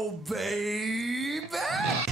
go, baby.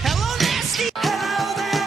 Hello, nasty. Hello there.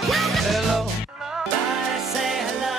Hello. I say hello.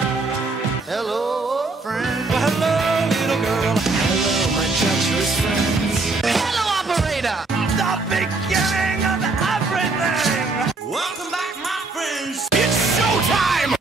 Hello, friend. Well, hello, little girl. Hello, my treacherous friends. Hello, operator. The beginning of everything. Welcome back, my friends. It's showtime.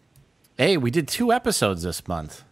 Hey, we did two episodes this month.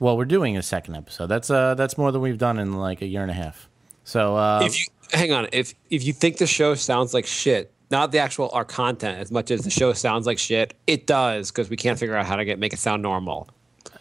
Well, we're doing a second episode. That's uh that's more than we've done in like a year and a half. So uh if you hang on, if if you think the show sounds like shit, not the actual our content as much as the show sounds like shit, it does because we can't figure out how to get make it sound normal.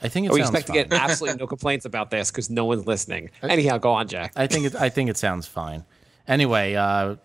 I think it we sounds expect fine. to get absolutely no complaints about this because no one's listening. Anyhow, go on, Jack. I think it I think it sounds fine. Anyway, uh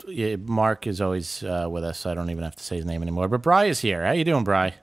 Marc is always uh, with us, so I don't even have to say his name anymore. But Bri is here. How you doing, Bri?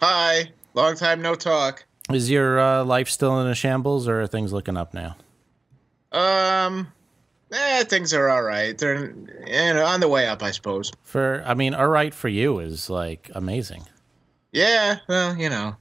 Hi. Long time no talk. Is your uh, life still in a shambles, or are things looking up now? Um, eh, things are all right. They're you know on the way up, I suppose. For I mean, all right for you is like amazing. Yeah. Well, you know.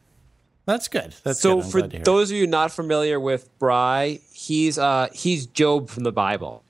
That's good. That's so good. For glad to hear it. those of you not familiar with Bri, he's uh he's Job from the Bible.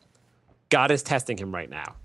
God is testing him right now.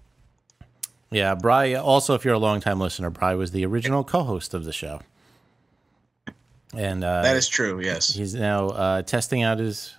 Yeah, Bri. Also, if you're a longtime listener, Bri was the original co-host of the show, and uh, That is true. Yes. he's now uh, testing out his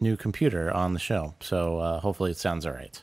new computer on the show. So uh, hopefully, it sounds all right.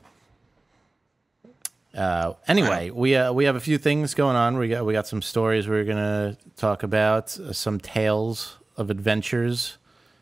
Uh, anyway, we uh, we have a few things going on. We got we got some stories we're gonna talk about, uh, some tales of adventures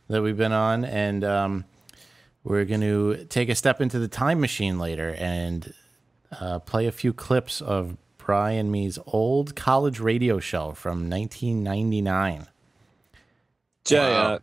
that we've been on, and um, we're going to take a step into the time machine later and uh, play a few clips of Brian me's old college radio show from 1999. Jay, uh,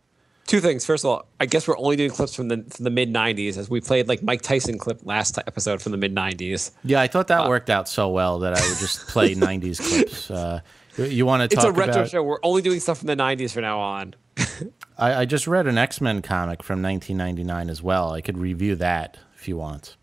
two things. First of all, I guess we're only doing clips from the from the mid '90s, as we played like Mike Tyson clip last episode from the mid '90s. Yeah, I thought Uh, that worked out so well that I would just play 90s clips. Uh, you- want to It's a retro about? show. We're only doing stuff from the '90s from now on. I, I just read an X Men comic from 1999 as well. I could review that if you want.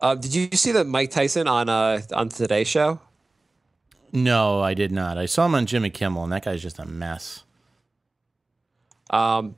Uh, did you see the Mike Tyson on uh on today's show? No, I did not. I saw him on Jimmy Kimmel, and that guy's just a mess. Um,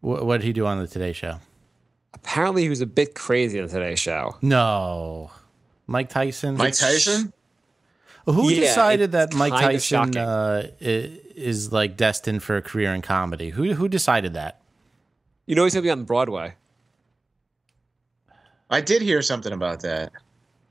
What, what did he do on the Today Show? apparently he was a bit crazy on the Today show. No, Mike Tyson. Mike Tyson. Who Yeah, decided that Mike Tyson uh, i- is like destined for a career in comedy? Who who decided that? You know he's gonna be on Broadway. I did hear something about that.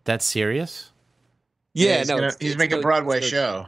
That's serious? Yeah, he's no, gonna- it's- he's it's making a Broadway show.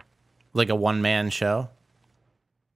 Like a one man show?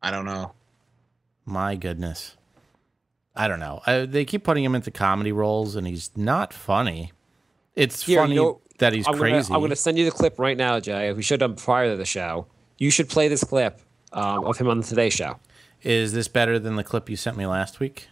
I don't know. My goodness. I don't know. I, they keep putting him into comedy roles, and he's not funny. It's Here, you funny know, that he's I'm crazy. Gonna, I'm going to send you the clip right now, Jay. We should have done prior to the show. You should play this clip um, of him on the Today Show. Is this better than the clip you sent me last week?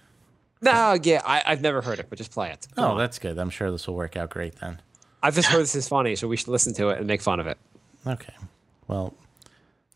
No, yeah, I, I've never heard it, but just play it. Come Oh, on. that's good. I'm sure this will work out great then. I've just heard this is funny, so we should listen to it and make fun of it. Okay. Well,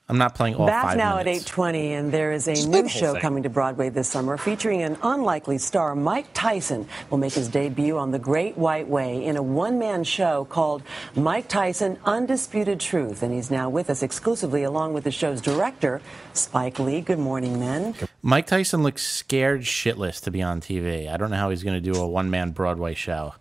I'm not playing all Back five now minutes. at 8:20, and there is a Just new show thing. coming to Broadway this summer featuring an unlikely star. Mike Tyson will make his debut on The Great White Way in a one-man show called Mike Tyson: Undisputed Truth, and he's now with us exclusively along with the show's director, Spike Lee. Good morning, men. Mike Tyson looks scared shitless to be on TV. I don't know how he's going to do a one man Broadway show.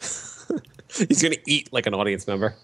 He's going to eat like an audience member.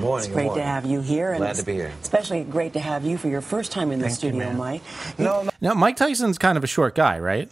Morning. It's great morning. to have you here, and Glad to be here. especially great to have you for your first time in the Thank you, studio, ma'am. Mike. No, no, Now, Mike Tyson's kind of a short guy, right?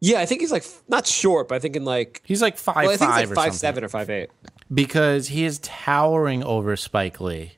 Yeah, I think he's like not short, but I think in like He's like five well, I think five he's or like five something. seven or five eight. because he is towering over Spike Lee.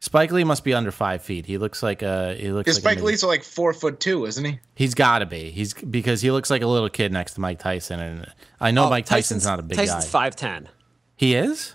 Spike Lee must be under five feet. He looks like a he looks Because like Spike Lee's like four foot two, isn't he? He's got to be. He's because he looks like a little kid next to Mike Tyson, and I know oh, Mike Tyson's, not a big Oh, Tyson's guy. five ten. He is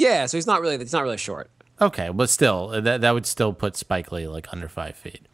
Yeah, so he's not really he's not really short. okay, but still, that that would still put Spike Lee like under five feet.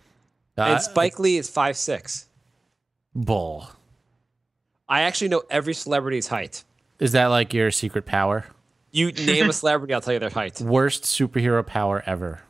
Uh, And Spike Lee is five six. bull. I actually know every celebrity's height. Is that like your secret power? You name a celebrity, I'll tell you their height. Worst superhero power ever.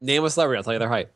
Name a celebrity, I'll tell you their height.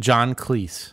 John Cleese.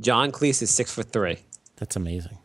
John Cleese is six foot three. That's amazing.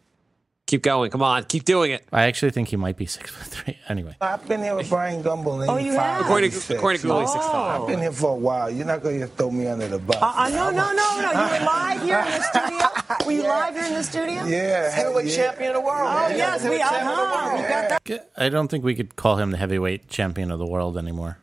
Keep going. Come on. Keep doing it. I actually think he might be six foot three. Anyway, I've been here with Bryant Gumbel. Oh, you have? According to, according to Google, he's 6'5. I've been here for a while. You're not going to throw me under the bus. Uh, uh, no, no, no, no. You were live here in the studio? Were you Yeah. live here in the studio? Yeah. Heavyweight yeah. champion of the world. Oh, man. yes, we, Heavyweight champion of the uh-huh, world. we got that. I don't think we could call him the heavyweight champion of the world anymore.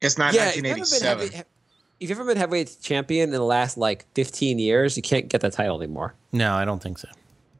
It's not Yeah, if you've 1987. heavy- if you've ever been heavyweight champion in the last like 15 years, you can't get that title anymore. No, I don't think so.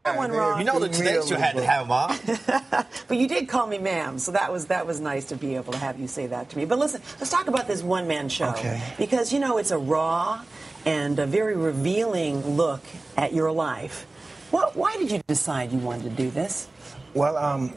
That one wrong. You know the Today Show had to have him on. But you did call me ma'am, so that was that was nice to be able to have you say that to me. But listen, let's talk about this one man show Okay. because you know it's a raw and a very revealing look at your life. What, why did you decide you wanted to do this? Well, um,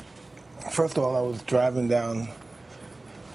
first of all, I was driving down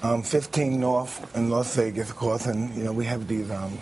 um, 15 North in Las Vegas, of course, and you know we have these, um,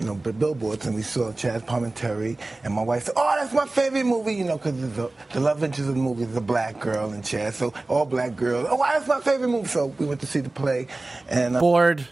you know, billboards, and we saw Chazz Palminteri, and my wife said, "Oh, that's my favorite movie," you know, because the love interest of the movie is a black girl and Chazz, so all black girls. Oh, that's my favorite movie. So we went to see the play, and uh, Bored.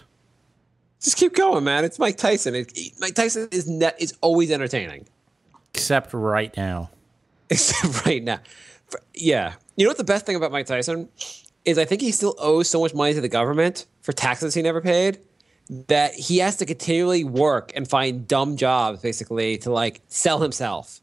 Just keep going, man. It's Mike Tyson. It, Mike Tyson is net is always entertaining, Except right now. except right now. For- yeah, you know what the best thing about Mike Tyson is? I think he still owes so much money to the government for taxes he never paid that he has to continually work and find dumb jobs, basically, to like sell himself.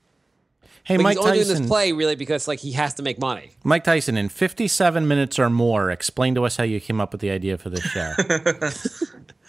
Hey, Like, Mike he's only doing Tyson. this play really because like he has to make money. Mike Tyson, in 57 minutes or more, explain to us how you came up with the idea for this show.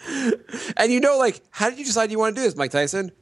And you know, like, how did you decide you want to do this, Mike Tyson?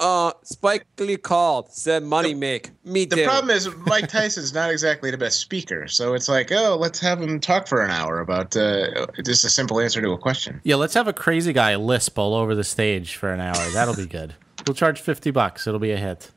Uh, Spike Lee called, said money make. Me The too. problem is Mike Tyson's not exactly the best speaker, so it's like, oh, let's have him talk for an hour about uh, just a simple answer to a question. yeah, let's have a crazy guy lisp all over the stage for an hour. That'll be good. We'll charge 50 bucks. It'll be a hit.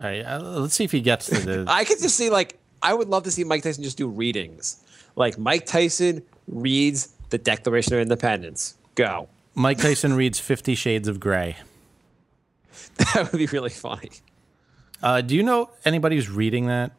All right, uh, let's see if he gets to the. I could just see like I would love to see Mike Tyson just do readings. Like Mike Tyson reads the Declaration of Independence. Go. Mike Tyson reads Fifty Shades of Grey. That would be really funny. Uh, do you know anybody who's reading that?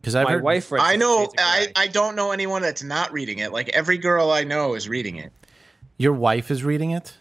Because I've My heard, wife read I know. Fifty Shades of I, I don't know anyone that's not reading it. Like every girl I know is reading it. your wife is reading it.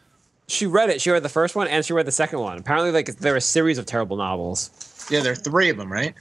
she read it. She read the first one and she read the second one. Apparently, like there are a series of terrible novels. Yeah, there are three of them, right?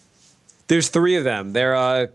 There's three of them. They're uh,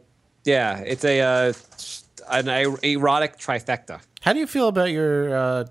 yeah, it's a uh, an erotic trifecta. How do you feel about your uh,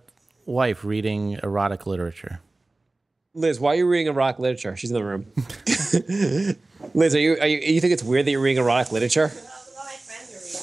wife reading erotic literature? Liz, why are you reading erotic literature? She's in the room. Liz, are you, are you you think it's weird that you're reading erotic literature?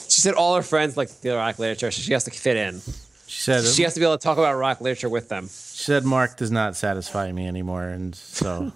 She said all her friends like the erotic literature, so she has to fit in. She said. She has to be able to talk about erotic literature with them. She said Marc does not satisfy me anymore, and so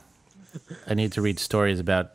I need to read stories about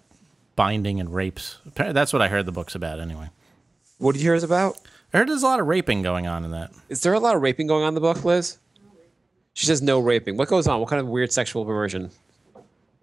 binding and rapes. That's what I heard the book's about. Anyway, What did you hear us about? I heard there's a lot of raping going on in that. Is there a lot of raping going on in the book, Liz? She says no raping. What goes on? What kind of weird sexual perversion? The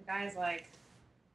guy's like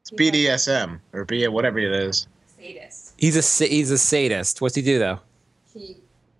It's BDSM or B whatever it is. sadist. He's a he's a sadist. What's he do though? He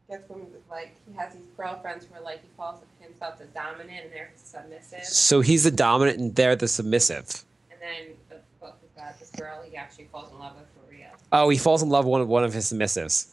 gets women with like he has these girlfriends who are like he calls himself the dominant and they're submissive. So he's the dominant and they're the submissive. And then the book is about this girl he actually falls in love with for real. Oh, he falls in love with one of one of his submissives.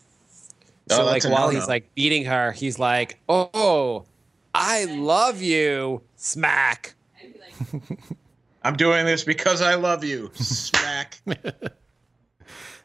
Oh, So that's like while no-no. he's like beating her, he's like, "Oh, I love you." Smack. And he like I'm doing this because I love you. Smack.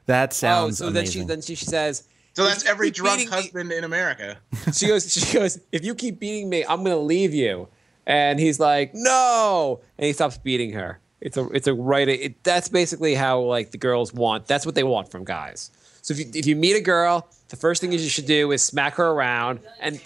That sounds. Oh, sounds so then she then she, she says, So that's every drunk beating me- husband in America. she goes, she goes, if you keep beating me, I'm gonna leave you. And he's like, no, and he stops beating her. It's a, it's a right. It, that's basically how like the girls want. That's what they want from guys. So if you if you meet a girl, the first thing you should do is smack her around. And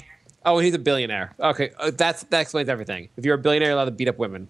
oh, he's a billionaire. Okay, uh, that's that explains everything. If you're a billionaire, you're allowed to beat up women.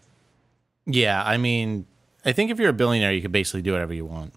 yeah, I mean, I think if you're a billionaire, you can basically do whatever you want.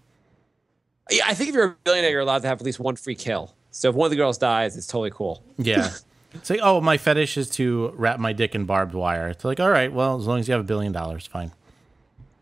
Yeah, I think if you're a billionaire, you're allowed to have at least one free kill. So if one of the girls dies, it's totally cool. Yeah. It's like, oh, my fetish is to wrap my dick in barbed wire. It's like, all right, well, as long as you have a billion dollars, fine.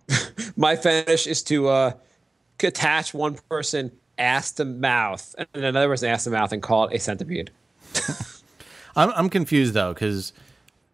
My fetish is to uh, attach one person ass to mouth and another person ass to mouth and call it a centipede. I'm I'm confused though because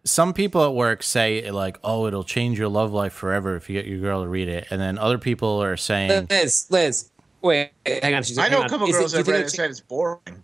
some people at work say like, "Oh, it'll change your love life forever if you get your girl to read it," and then other people are saying, Liz, Liz, wait, hang on. She's, I hang know on. a couple Is girls that read it said it's boring.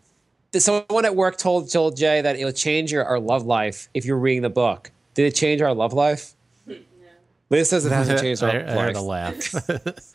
Someone at work told told Jay that it'll change your our love life if you're reading the book? Did it change our love life? Liz says it hasn't changed our I, our I love heard a life. laugh.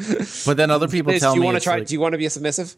But then other people Liz, tell do you me want to try? like- do you want to be a submissive?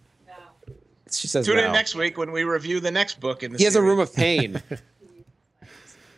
No. She says Tune no. in next week when we review the next book in the He has a room of pain.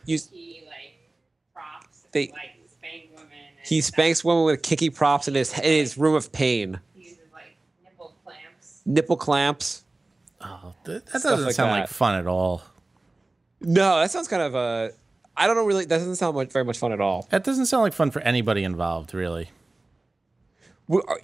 You, He like props. They- like spank women. And he stuff. spanks women with kicky props in his in his room of pain. He uses like nipple clamps. Nipple clamps. Oh, that, that doesn't like sound like fun at all. No, that sounds kind of uh I don't know really that doesn't sound much, very much fun at all. That doesn't sound like fun for anybody involved, really.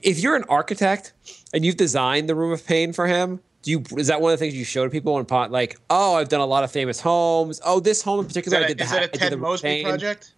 If you're an architect and you've designed the room of pain for him, do you is that one of the things you show to people in pot like, oh, I've done a lot of famous homes. Oh, this home in Is particular, that I a, did the, is ha- that a I did Ted room of Mosby pain. project?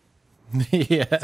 yeah.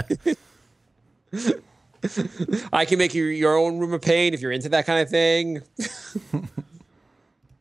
I can make you your own room of pain if you're into that kind of thing.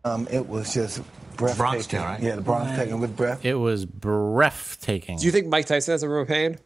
Um, it was just breathtaking. Bronx Tale, right? Yeah, the Bronx taken with breath. It was breathtaking. Do you think Mike Tyson has a room of pain?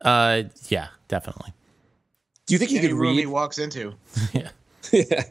uh, yeah, definitely. Do you think he Any could room he walks into. Yeah. yeah.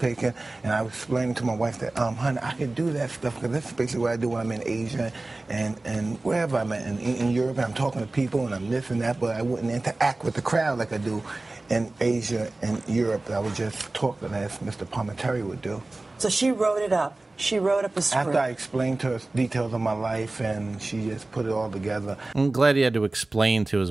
Taken, and I was explaining to my wife that, um, honey, I can do that stuff because that's basically what I do when I'm in Asia and, and wherever I'm at. In, in Europe, I'm talking to people and I'm this and that, but I wouldn't interact with the crowd like I do in Asia and Europe. I would just talk as Mr. Palminteri would do. So she wrote it up. She wrote up a script. After I explained to her details of my life, and she just put it all together. I'm glad he had to explain to his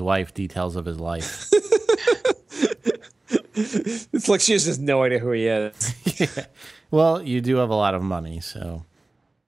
wife details of his life. It's like she has just no idea who he is. well, you do have a lot of money, so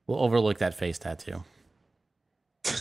we'll overlook that face tattoo.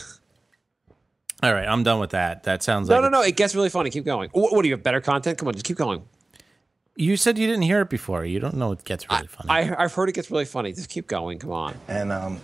All right, I'm done with that. That sounds No, like no, a- no. It gets really funny. Keep going. What, what do you have? Better content? Come on, just keep going. You said you didn't hear it before. You don't know it gets really funny. I, I've heard it gets really funny. Just keep going. Come on. And um,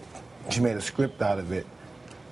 she made a script out of it.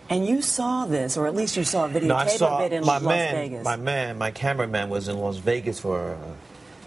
And you saw this, or at least you saw a videotape No, I saw of it in my Las man. Vegas. My man, my cameraman was in Las Vegas for uh,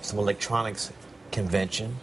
some electronics convention,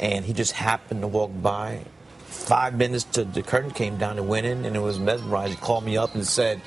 and he just happened to walk by. Five minutes to the curtain came down and went in, and it was mesmerized. He called me up and said,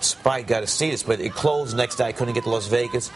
"Spike, got to see this," but it closed next day. I couldn't get to Las Vegas,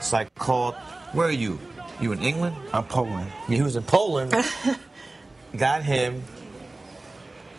so I called. Where are you? You in England? I'm Poland. Yeah, he was in Poland. got him.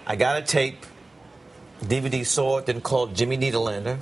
I got a tape. DVD saw it, then called Jimmy Nederlander.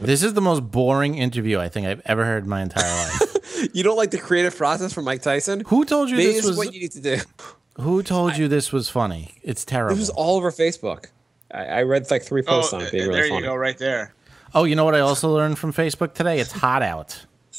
this is the most boring interview I think I've ever heard in my entire life. You don't like the creative process from Mike Tyson? Who told you Maybe this this is was? what you need to do. Who told you this was funny? It's terrible. This was all over Facebook. I, I read like three posts on it being really there funny. you go, right there. Oh, you know what I also learned from Facebook today? It's hot out.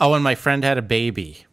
oh, and my friend had a baby.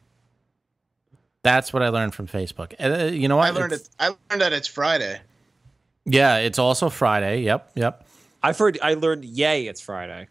That's what I learned from Facebook. Uh, you know what? I learned It's- it. I learned that it's Friday. Yeah, it's also Friday. Yep, yep. I've heard. I learned. Yay! It's Friday.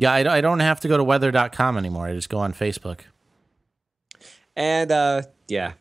Yeah, I, I don't have to go to weather.com anymore. I just go on Facebook. And uh, yeah,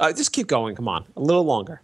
uh, just keep going. Come on, a little longer.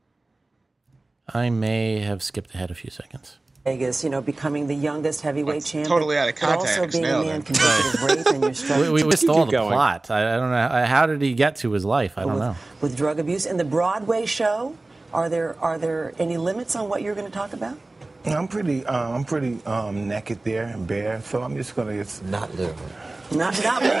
I may have skipped ahead a few seconds. Vegas, you know, becoming the youngest heavyweight That's champion. totally out of but also being a man convicted of rape and you're We, struggling we missed all the going. plot. I, I don't know. How did he get to his life? I don't with, know. with drug abuse. In the Broadway show, are there are there any limits on what you're going to talk about? I'm pretty, uh, I'm pretty um, naked there and bare, so I'm just gonna just. Not literally. Not, not really.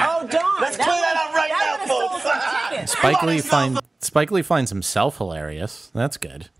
oh, Don. Let's clear that up right now, that would've folks. sold some tickets. Spike Lee, find, Spike Lee finds himself hilarious. That's good.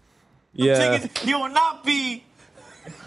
Yeah. You will not be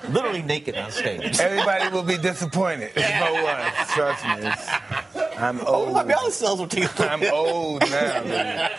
literally naked on stage. Everybody will be disappointed if I was. Trust me. I'm Oh, old. my belly cells will take I'm old now. baby.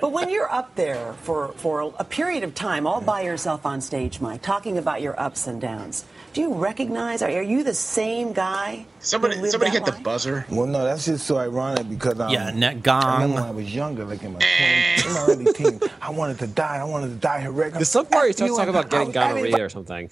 But when you're up there for, for a period of time, all by yourself on stage, Mike, talking about your ups and downs, do you recognize, are, are you the same guy? who Somebody, lived somebody that hit the buzzer. Well, no, that's just so ironic because um, Yeah, net I gong. remember when I was younger, like in my 20s, in my early teens, I wanted to die. I wanted to die heroic. There's some part he F you, starts talking about getting I was gonorrhea or something.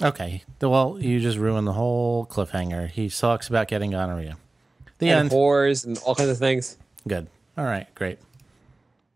Okay. Well, you just ruined the whole cliffhanger. He talks about getting gonorrhea. The And end. whores and all kinds of things. Good. All right. Great.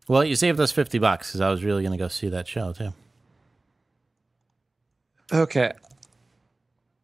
Well, you saved us 50 bucks because I was really going to go see that show, too. Okay.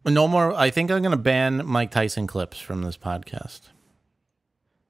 No more. I think I'm going to ban Mike Tyson clips from this podcast.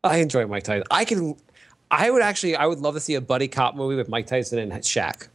I enjoy Mike Tyson. I can. I would actually. I would love to see a buddy cop movie with Mike Tyson and Shaq.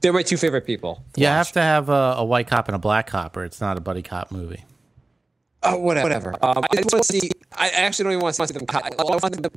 They're my two favorite people. You watch. have to have a, a white cop and a black cop, or it's not a buddy cop movie. Oh, whatever. whatever. Um, I just want to see. I actually don't even want to see them. I want them.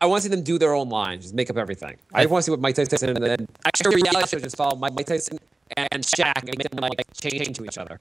I want to see them do their own lines, just make up everything. I want to see what Mike Tyson and then actually reality show just follow Mike Tyson and Shaq and make them like change to each other.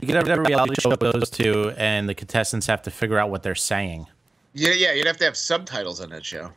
You could have a reality show with those two, and the contestants have to figure out what they're saying. Yeah, yeah, you'd have to have subtitles on that show.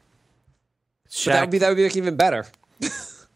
But that would be that would be like even better.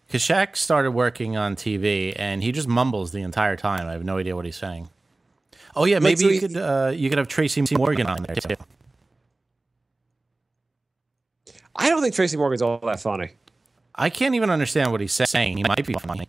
Because Shaq started working on TV, and he just mumbles the entire time. I have no idea what he's saying. Oh yeah, Like, maybe so you he- could uh, you could have Tracy Morgan on there too. I don't think Tracy Morgan's all that funny. I can't even understand what he's saying. He might be funny.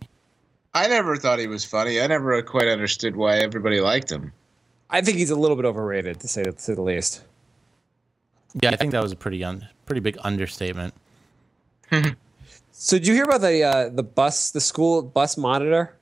I never thought he was funny. I never quite understood why everybody liked him. I think he's a little bit overrated to say to say the least. Yeah, I think that was a pretty un- pretty big understatement. So did you hear about the uh, the bus the school bus monitor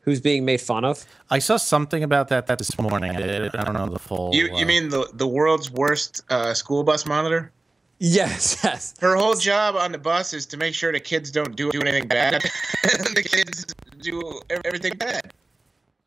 who's being made fun of? I saw something about that, that this morning. I, I don't know the full. You uh, mean the the world's worst uh, school bus monitor? Yes, yes. Her whole job on the bus is to make sure the kids don't do, do anything bad, the kids do everything bad.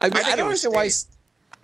I, mean, I I, don't understand why. s-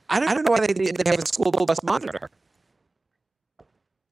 I don't, I don't know why they, they have a school bus monitor.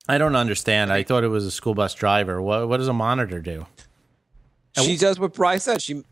I don't understand. I thought it was a school bus driver. What what does a monitor do? She does what Bryce said. She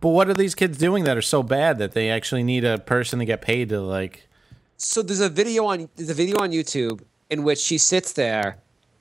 But what are these kids doing that are so bad that they actually need a person to get paid to like? so there's a video on there's a video on YouTube in which she sits there,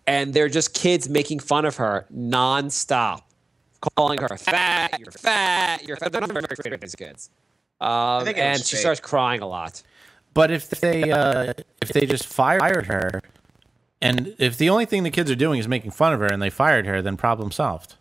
and they're just kids making fun of her nonstop, calling her fat. You're fat. You're fat. They're not very creative as kids. Um, and she fake. starts crying a lot. But if they uh, if they just fired her, and if the only thing the kids are doing is making fun of her, and they fired her, then problem solved.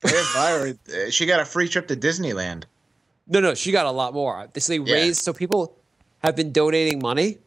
They didn't fire her. Uh, She got a free trip to Disneyland. No, no, she got a lot more. So they Yeah. raised. So people have been donating money.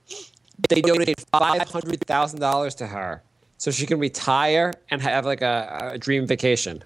They donated five hundred thousand dollars to her, so she can retire and have like a, a dream vacation.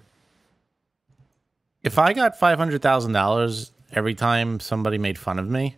If I got five hundred thousand dollars every time somebody made fun of me,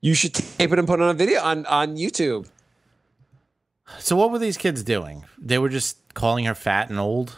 You should tape it and put it on a video on on YouTube. so what were these kids doing? They were just calling her fat and old.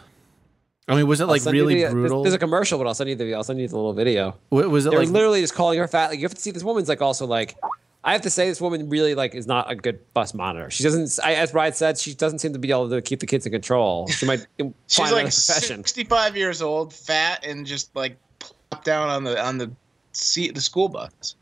I mean, was it like really the- uh, brutal? There's, a commercial, but I'll send you the I'll send you the little video. Wa- was it They're like literally just calling her fat. Like you have to see this woman's like also like. I have to say this woman really like is not a good bus monitor. She doesn't, I, as Bride said, she doesn't seem to be able to keep the kids in control. She might find She's another like profession. 65 years old, fat, and just like plop down on the on the seat the school bus.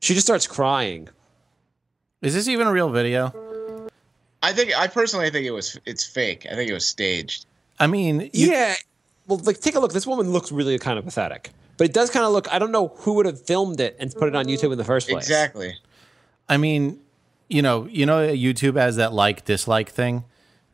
She just starts crying. Is this even a real video? I think I personally think it was it's fake. I think it was staged. I mean, you- yeah. Well, like take a look. This woman looks really kind of pathetic, but it does kind of look. I don't know who would have filmed it and put it on YouTube in the first place. Exactly. I mean, you know, you know, YouTube has that like dislike thing.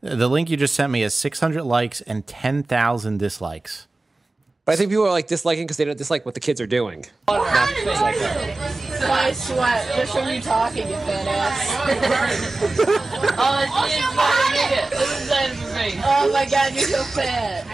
The link you just sent me has 600 likes and 10,000 dislikes. But I think people are like disliking because they don't dislike what the kids are doing. My sweat just from you talking, you fat ass. oh, she's funny. Look at that of your face. Oh my god, you're so fat.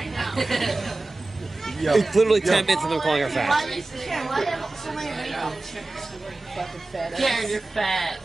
It's literally ten minutes and of them calling her fat. Fucking fat ass. Karen, you're fat.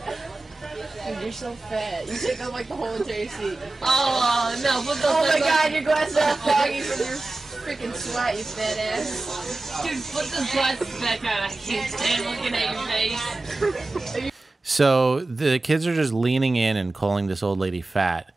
Dude, you're so fat. You take up like the whole entire seat. Oh, no, oh put those Oh my legs god, on. your glasses are foggy from your freaking sweat, you fat ass. Dude, put those glasses back on. I can't stand looking at your face. So the kids are just leaning in and calling this old lady fat.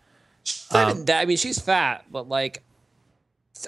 Not even um, that. I mean, she's fat, but like,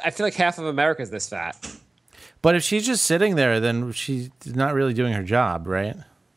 I feel like half of America is this fat. But if she's just sitting there, then she's not really doing her job, right?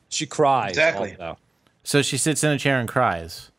She cries. Exactly. also. So she sits in a chair and cries.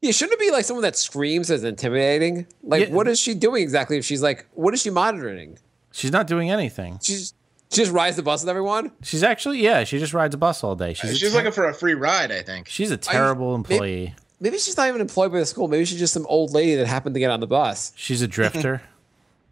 Yeah, shouldn't it be like someone that screams as intimidating? Like, Yeah. what is she doing exactly? If she's like, what is she monitoring? She's not doing anything. She's she just rides the bus with everyone. She's actually, yeah, she just rides a bus all day. She's, a She's ter- looking for a free ride, I think. she's a terrible maybe- employee. Maybe she's not even employed by the school. Maybe she's just some old lady that happened to get on the bus. She's a drifter.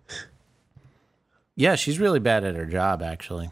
yeah, she's really bad at her job, actually.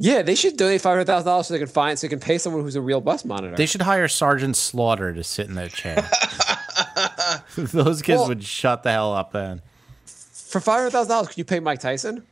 Yeah, they should donate five hundred thousand dollars so they can find so they can pay someone who's a real bus monitor. They should hire Sergeant Slaughter to sit in that chair. Those kids Well- would shut the hell up then. For five hundred thousand dollars, could you pay Mike Tyson?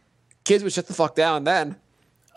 Kids would shut the fuck down then.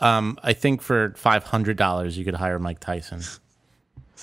Um, I think for five hundred dollars, you could hire Mike Tyson.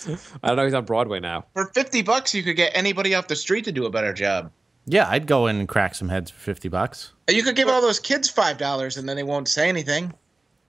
I don't know. He's on Broadway now. For 50 bucks, you could get anybody off the street to do a better job. Yeah, I'd go in and crack some heads for fifty bucks. You could give all those kids five dollars and then they won't say anything.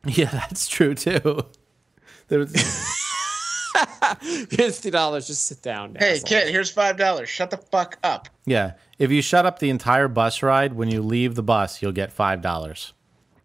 Yeah, that's true too. There was- Fifty dollars, just sit down. Hey, asshole. kid, here's five dollars. Shut the fuck up. yeah, If you shut up the entire bus ride, when you leave the bus, you'll get five dollars.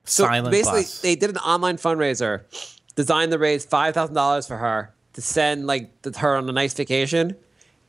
So Silent basically, bus. they did an online fundraiser, designed to raise five thousand dollars for her to send like the, her on a nice vacation.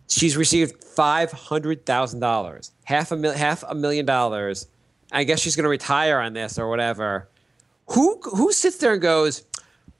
She's received five hundred thousand dollars, half a mil- half a million dollars. I guess she's going to retire on this or whatever. Who who sits there and goes,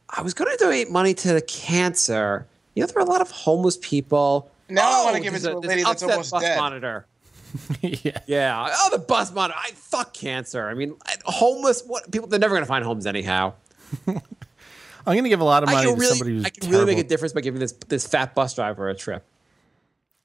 "I was going to donate money to the cancer." You know, there are a lot of homeless people. Now I wanna Oh, give it to a there's lady an that's upset almost bus dead. monitor. yeah. Yeah. Oh, the bus monitor. I fuck cancer. I mean, homeless. What people? They're never going to find homes anyhow. I'm going to give a lot of money can to really, somebody who's I can really make a difference by giving this this fat bus driver a trip.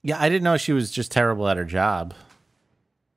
Yeah, I didn't know she was just terrible at her job.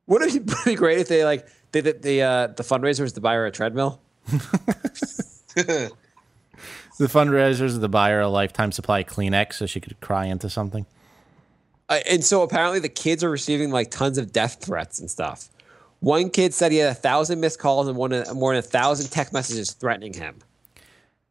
Wouldn't it be great if they like they the the, uh, the fundraiser was to buy her a treadmill? The fundraisers is to buy her a lifetime supply of Kleenex so she could cry into something. Uh, and so apparently the kids are receiving like tons of death threats and stuff. One kid said he had a thousand missed calls and one more than a thousand text messages threatening him.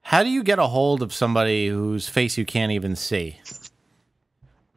How do you get a hold of somebody whose face you can't even see?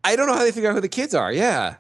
I don't know how they figure out who the kids are. Yeah,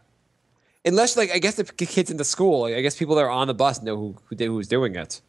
unless like I guess the kids in the school. Like, I guess people that are on the bus know who who did- doing it.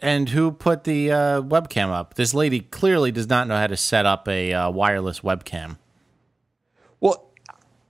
And who put the uh, webcam up? This lady clearly does not know how to set up a uh, wireless webcam. Well,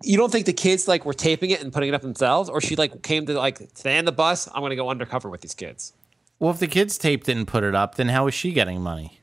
you don't think the kids like were taping it and putting it up themselves, or she like came to like stay on the bus? I'm going to go undercover with these kids. Well, if the kids taped it and put it up, then how is she getting money?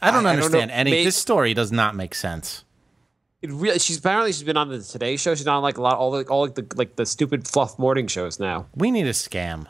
I don't I- I don't understand any. May- this story does not make sense. It really, she's apparently she's been on the Today Show. She's on like a lot all the all like the like the stupid fluff morning shows now. We need a scam.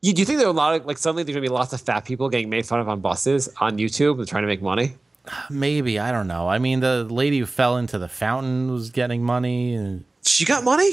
You, do you think there are a lot of like suddenly there's gonna be lots of fat people getting made fun of on buses on YouTube and trying to make money? Maybe I don't know. I mean, the lady who fell into the fountain was getting money, and She got money.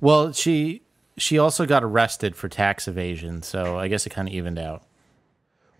well, she she also got arrested for tax evasion. So I guess it kind of evened out.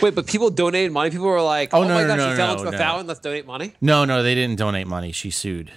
Wait, but people donated money. People were like, Oh, "Oh, no, my no, god, no, she fell no, into a fountain. Let's donate money." No, no, they didn't donate money. She sued.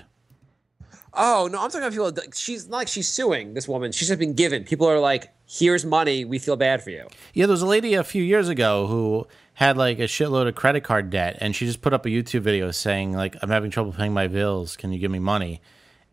Oh no, I'm talking about people. that- She's not like she's suing this woman. She's just been given. People are like, "Here's money. We feel bad for you." Yeah, there was a lady a few years ago who had like a shitload of credit card debt, and she just put up a YouTube video saying like, "I'm having trouble paying my bills. Can you give me money?"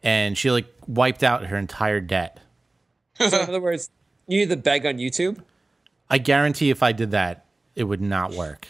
And she like wiped out her entire debt. so in other words, you need to beg on YouTube. I guarantee if I did that, it would not work.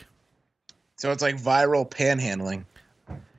So it's like viral panhandling.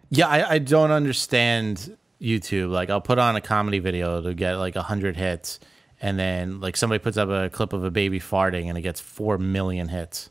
Yeah, I, I don't understand YouTube. Like, I'll put on a comedy video to get like a hundred hits, and then like somebody puts up a clip of a baby farting, and it gets four million hits.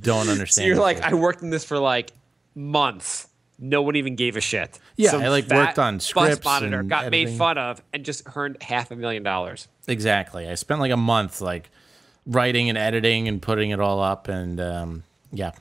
Don't So understand. you're like, I worked in this for like months. No one even gave a shit. Yeah, Some I, like, worked on scripts monitor and got made fun of and just earned half a million dollars. Exactly. I spent like a month like writing and editing and putting it all up, and um, yeah,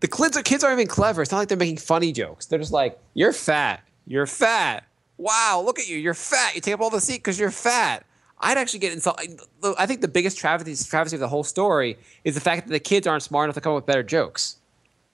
The kids are kids aren't even clever. It's not like they're making funny jokes. They're just like, "You're fat. You're fat. Wow, look at you. You're fat. You take up all the seat because you're fat." I'd actually get insulted. I think the biggest travesty, travesty of the whole story is the fact that the kids aren't smart enough to come up with better jokes.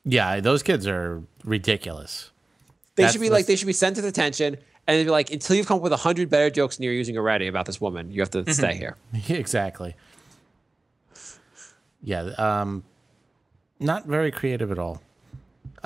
yeah. Those kids are ridiculous. They That's should be like they should be sent to detention and they'd be like, until you've come up with hundred better jokes than you're using already about this woman, you have to stay here. exactly. Yeah. Um, not very creative at all.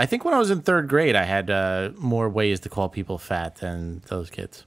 I think when I was in third grade, I had uh, more ways to call people fat than those kids.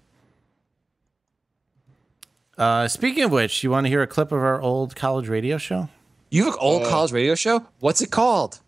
Uh, speaking of which, you want to hear a clip of our old college radio show? You have an old college radio show? What's it called?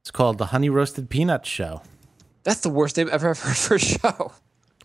It's called the Honey Roasted Peanuts Show. That's the worst name I've ever heard for a show.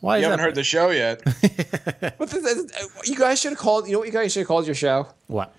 Why You is haven't that? heard the show yet. What the, uh, you guys should have called. You know what you guys should have called your show? What?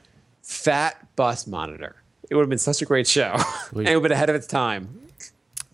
Fat Bus Monitor. It would have been such a great show, and it would have been ahead of its time.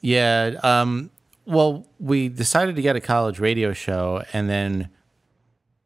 Yeah. Um, well, we decided to get a college radio show, and then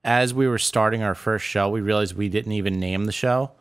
as we were starting our first show, we realized we didn't even name the show,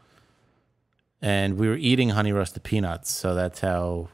and we were eating honey roasted peanuts. So that's how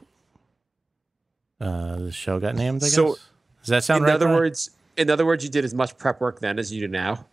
uh, the show got named. I guess. So, Does that sound in right? other Brian? words, in other words, you did as much prep work then as you do now.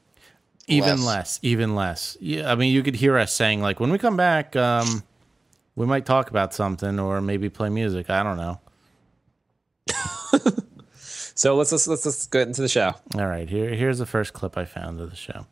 even less. less. even less. Yeah, I mean, you could hear us saying like, when we come back, um, we might talk about something or maybe play music. I don't know. So let's let's let's, let's get into the show. All right, here here's the first clip I found of the show.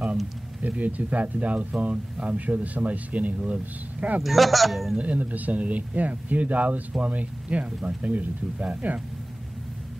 Um, if you're too fat to dial the phone, I'm sure there's somebody skinny who lives Probably. yeah, in the in the vicinity. Yeah. Can you dial this for me? Yeah. Because my fingers are too fat. Yeah.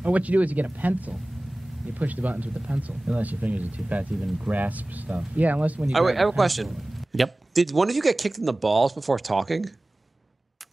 Or what you do is you get a pencil You push the buttons with a pencil. Unless your fingers are too fat to even grasp stuff. Yeah, unless when you. I, grab I have a question. Yep. Did one of you get kicked in the balls before talking?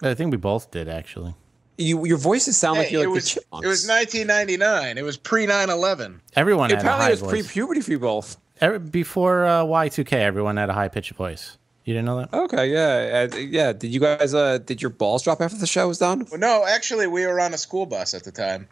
I think we both did actually. You, your voices sound like you're like it the was chipmunks. it was 1999. It was pre 9/11. Everyone had a Apparently, high it was pre-puberty for you both. Every- before uh, Y2K, everyone had a high pitched voice. You didn't know that? Okay, yeah, uh, yeah. Did you guys? Uh, did your balls drop after the show was done? Well, no, actually, we were on a school bus at the time.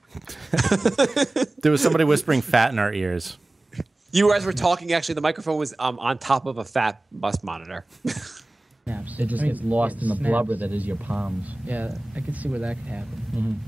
There was somebody whispering fat in our ears. You guys were talking. Actually, the microphone was um, on top of a fat bus monitor. Snaps. It just I mean, gets lost in the snaps. blubber that is your palms. Yeah, I could see where that could happen.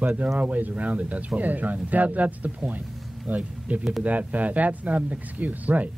But there are ways around it. That's what yeah, we're trying to tell that, you. That's the point. Like, if you're that fat, Fat's not an excuse. right?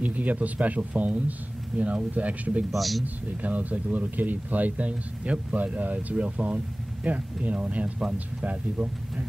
You could get those special phones, you know, with the extra big buttons. It kind of looks like the little kitty play things. Yep. But uh, it's a real phone. Yeah. You know, enhanced buttons for fat people. Yeah.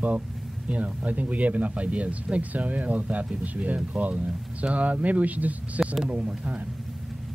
Well, you know, I think we gave enough ideas. I think so. Yeah. All the fat people should be Yeah. able to call now. So uh, maybe we should just say the number one more time.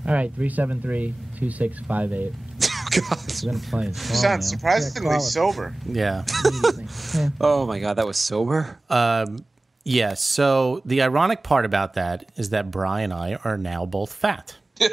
All right, 373-2658. We're gonna play a You song sound now. surprisingly call us. sober. Yeah. Yeah. Oh my god, that was sober. Um, yeah. So the ironic part about that is that Brian and I are now both fat.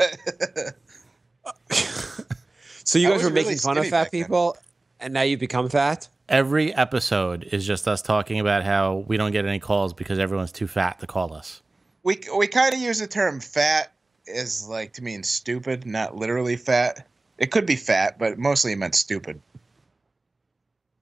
So you guys were really making fun of fat back then. people, and now you become fat. Every episode is just us talking about how we don't get any calls because everyone's too fat to call us. We we kind of use the term fat as like to mean stupid, not literally fat. It could be fat, but mostly it meant stupid.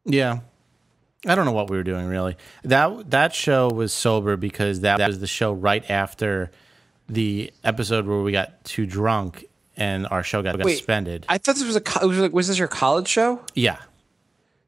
Yeah. I don't know what we were doing really. That that show was sober because that was the show right after the episode where we got too drunk and our show got, got Wait. suspended. I thought this was a. co- Was, like, was this your college show? yeah.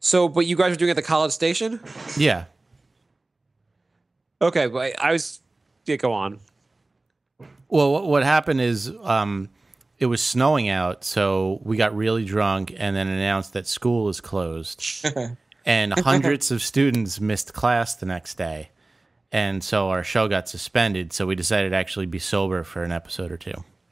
So, but you guys were doing it at the college station. Yeah. Okay, but I, was. Yeah, go on. Well, what, what happened is um, it was snowing out, so we got really drunk and then announced that school is closed. and hundreds of students missed class the next day. And so our show got suspended, so we decided to actually be sober for an episode or two.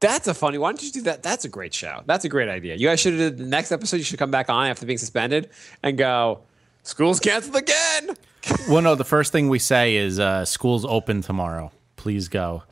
That's a funny. Why don't you do that? That's a great show. That's a great idea. You guys should have did the next episode. You should come back on after being suspended and go. School's canceled again. well, no, the first thing we say is uh, school's open tomorrow. Please go.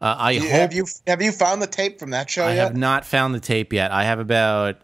Uh, I You- hope have you have you found the tape from that show I yet? have not found the tape yet. I have about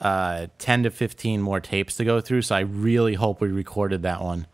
uh, 10 to 15 more tapes to go through, so I really hope we recorded that one.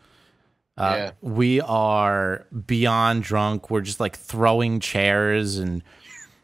Uh, Yeah. We are beyond drunk. We're just like throwing chairs, and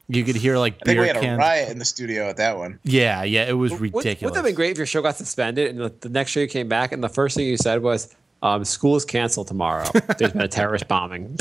you could hear like I think we had a riot in the studio at that one. Yeah, yeah, it was Would- ridiculous. Wouldn't that have been great if your show got suspended and the, the next show you came back and the first thing you said was, um, "School is canceled tomorrow. There's been a terrorist bombing."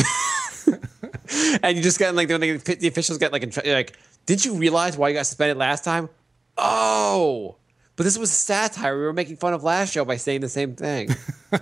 and you just got like when they, the officials get like in, tr- like, did you realize why you got suspended last time? Oh, but this was satire. We were making fun of last show by saying the same thing.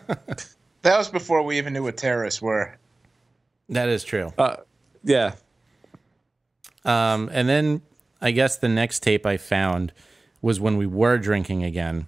That was before we even knew what terrorists were. That is true. Uh, yeah. Um, and then I guess the next tape I found was when we were drinking again,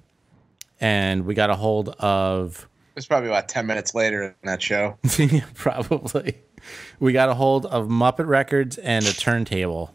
and we got a hold of It was probably about ten minutes later in that show. probably we got a hold of Muppet Records and a turntable.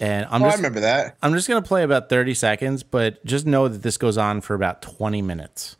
And I'm oh, I just remember that. I'm just gonna play about 30 seconds, but just know that this goes on for about 20 minutes.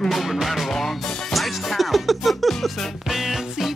Moving right along. Nice town.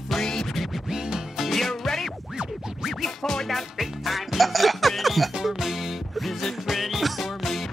for that big time? Is it ready for me? Is it ready for me?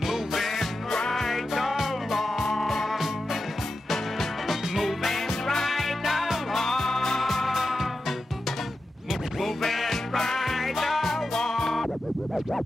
Moving right along. Moving right along. Moving right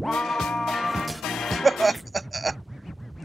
along.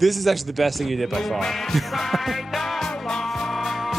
This is actually the best thing you did by far.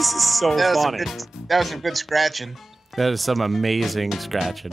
This is so That funny. good, that was some good scratching. That is some amazing scratching.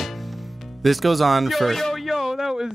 This goes on for Yo, yo, that was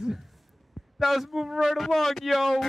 that was moving right along, yo.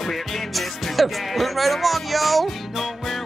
We're in this right along, yo.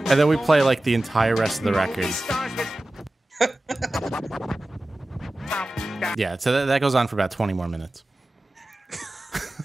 and then we play like the entire rest of the record. Yeah, so that, that goes on for about 20 more minutes.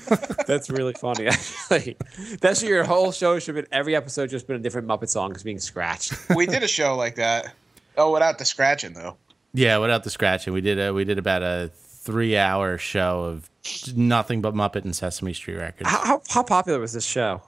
That's really funny. Actually, that's your whole show should have been every episode just been a different Muppet song is being scratched. we did a show like that. Oh, without the scratching though. Yeah, without the scratching, we did a, we did about a three-hour show of nothing but Muppet and Sesame Street records. How, how, how popular was this show?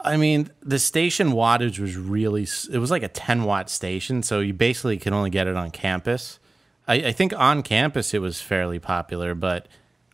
I mean, the station wattage was really, it was like a 10 watt station. So you basically can only get it on campus. I, I think on campus it was fairly popular, but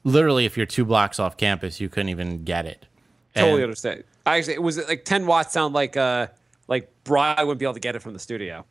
literally if you're two blocks off campus, you couldn't even get it. Totally understand. I actually, it was like 10 watts sound like uh like Bri wouldn't be able to get it from the studio.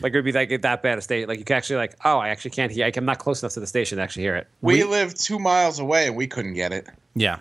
Like it would be like that bad a state. Like you can actually like, oh, I actually can't hear. I'm not close enough to the station to actually hear it. We, live two miles away and we couldn't get it. Yeah.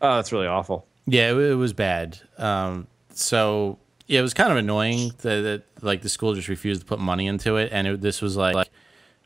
Oh, that's really awful. Yeah, it, it was bad. Um, so yeah, it was kind of annoying that, that like the school just refused to put money into it, and it, this was like, like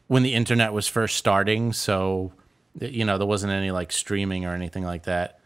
when the internet was first starting. So you know there wasn't any like streaming or anything like that.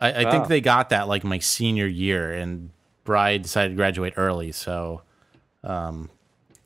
I, I think Oh. they got that like my senior year, and Bri decided to graduate early, so um,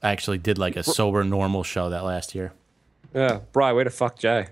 I actually did like a sober normal show that last year. Yeah, Bri, way to fuck Jay.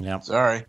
Yeah, sorry.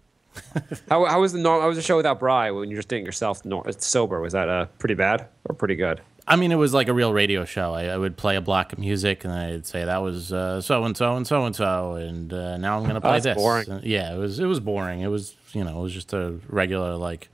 How, how was the norm? How was the show without Bri when you're just doing yourself nor- sober? Was that uh, pretty bad or pretty good? I mean, it was like a real radio show. I, I would play a block of music, and I'd say that was so and so and so and so, and uh, now I'm going to play that's this. boring. And, yeah, it was it was boring. It was you know it was just a regular like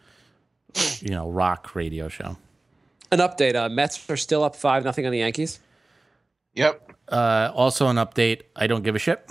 you know rock radio show. An update: uh, Mets are still up five nothing on the Yankees. Yep. Uh, also, an update. I don't give a shit.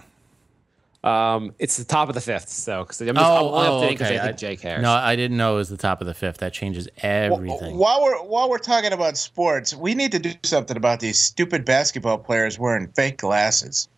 Um, it's the top of the fifth, so because I'm, just, Oh, I'm only oh, updating because okay. I think I- Jay cares. No, I didn't know it was the top of the fifth. That changes everything. While we're while we're talking about sports, we need to do something about these stupid basketball players wearing fake glasses.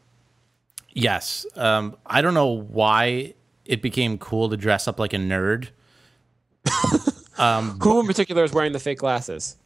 Yes. Um, I don't know why it became cool to dress up like a nerd. um, Who in particular is wearing the fake glasses?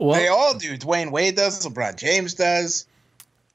they all do. Dwyane Wade does. LeBron James does.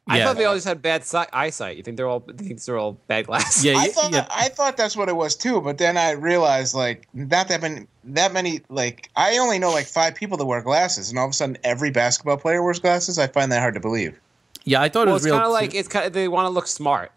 I Yeah. thought they all just had bad si- eyesight. You think they're all? You think they're all bad glasses? I thought I thought that's what it was too, but then I realized like not that many that many like I only know like five people that wear glasses, and all of a sudden every basketball player wears glasses. I find that hard to believe. Yeah, I thought well, it was it's kind of like it's kind of they want to look smart.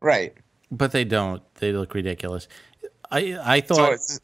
Right. But they don't. They look ridiculous. I I thought. it's,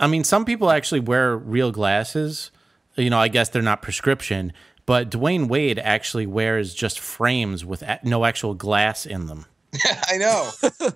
I mean, some people actually wear real glasses. You know, I guess they're not prescription. But Dwyane Wade actually wears just frames with a- no actual glass in them, I know.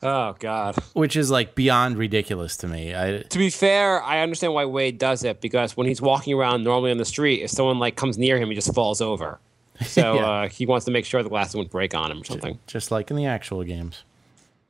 Oh God. which is like beyond ridiculous to me. I To be fair, I understand why Wade does it because when he's walking around normally on the street, if someone like comes near him, he just falls over. So Yeah. uh, he wants to make sure the glasses won't break on him or something. just like in the actual games.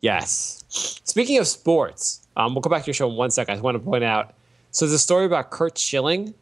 Yes. Speaking of sports, um, we'll go back to your show in one second. I just want to point out. So there's a story about Curt Schilling.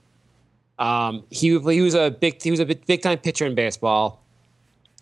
Um, he he was a big he was a big time pitcher in baseball.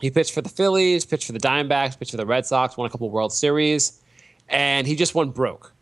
He pitched for the Phillies, pitched for the Diamondbacks, pitched for the Red Sox, won a couple World Series, and he just went broke.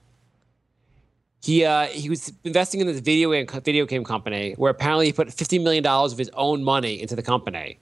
He uh, he was investing in this video game video game company where apparently he put fifty million dollars of his own money into the company,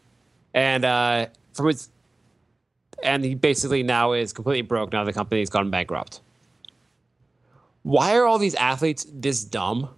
and uh, from his and he basically now is completely broke. Now the company's gone bankrupt. Why are all these athletes this dumb?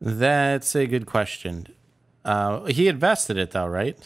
That's a good question. Uh, he invested it though, right?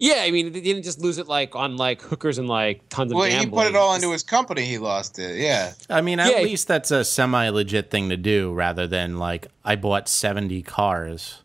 Yeah, I mean, he didn't just lose it like on like hookers and like tons of well, he put it all into his company. He lost it. Yeah. I mean, at Yeah. least that's a semi legit thing to do rather than like I bought 70 cars.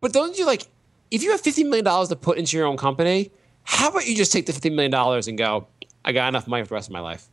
But don't you like, if you have fifty million dollars to put into your own company, how about you just take the fifty million dollars and go? I got enough money for the rest of my life.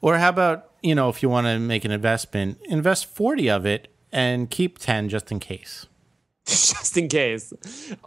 Or how about, you know, if you want to make an investment, invest 40 of it and keep 10 just in case. just in case.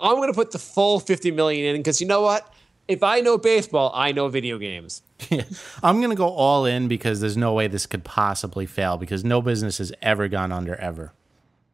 I'm going to put the full 50 million in because you know what? If I know baseball, I know video games. I'm going to go all in because there's no way this could possibly fail because no business has ever gone under ever.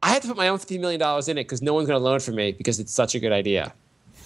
I had to put my own 50 million dollars in it because no one's going to loan for me because it's such a good idea.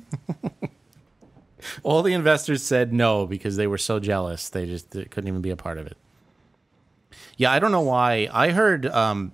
All the investors said no because they were so jealous. They just they couldn't even be a part of it. Yeah, I don't know why. I heard um,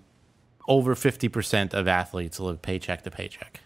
over 50% of athletes live paycheck to paycheck.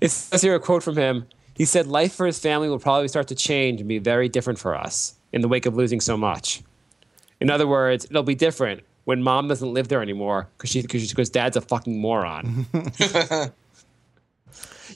It says here a quote from him. He said, Life for his family will probably start to change and be very different for us in the wake of losing so much. In other words, it'll be different when mom doesn't live there anymore because she because dad's a fucking moron.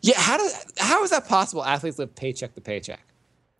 yeah, how does how is that possible? Athletes live paycheck to paycheck.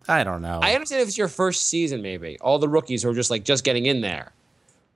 I don't know. I understand if it's your first season, maybe all the rookies who are just like just getting in there,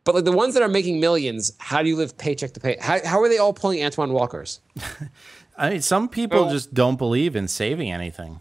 but like the ones that are making millions, how do you live paycheck to pay? How how are they all pulling Antoine Walkers? I mean, some people just don't believe in saving anything.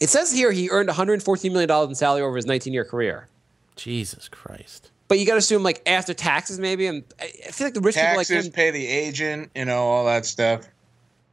It says here he earned 114 million dollars in salary over his 19 year career. Jesus Christ. But you got to assume like after taxes maybe, and I I feel like the rich people like Taxes, him, pay the agent, you know, all that stuff.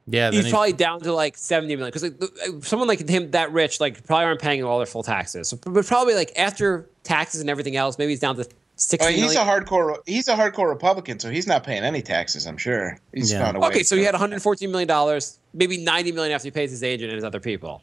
Yeah, he's probably down to like 70 million because like, someone like him that rich like probably aren't paying all their full taxes. So, but probably like after taxes and everything else, maybe he's down to 60 Oh, he's million. a hardcore. He's a hardcore Republican, so he's not paying any taxes. I'm sure. He's Yeah. found a way. Okay, so he had 114 million dollars, maybe 90 million after he pays his agent and his other people,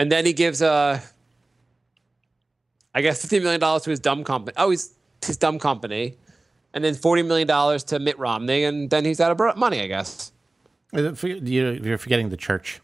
and then he gives uh, I guess 50 million dollars to his dumb company. Oh, he's his dumb company, and then 40 million dollars to Mitt Romney, and then he's out of money, I guess. For- you- You're forgetting the church.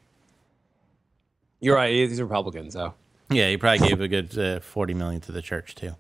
You're right. He's a Republican, so Yeah, he probably gave a good uh, forty million to the church too.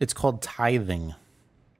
It's called tithing.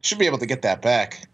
Should be able to get that back.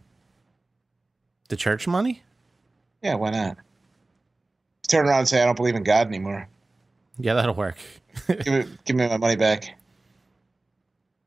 The church money? Yeah, why not? Turn around and say I don't believe in God anymore. Yeah, that'll work. give, me, give me my money back.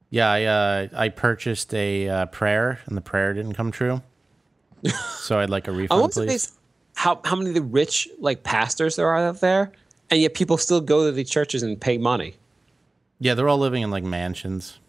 Yeah, I uh, I purchased a uh, prayer and the prayer didn't come true. so I'd like a refund, want to please. how how many of the rich like pastors there are out there, and yet people still go to the churches and pay money. Yeah, they're all living in like mansions.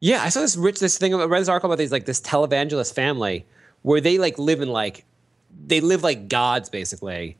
Yeah, I saw this rich this thing. I read this article about these like this televangelist family where they like live in like they live like gods basically,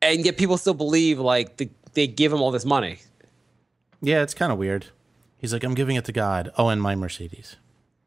and yet people still believe like the, they give them all this money. Yeah, it's kind of weird. He's like, I'm giving it to God. Oh, and my Mercedes.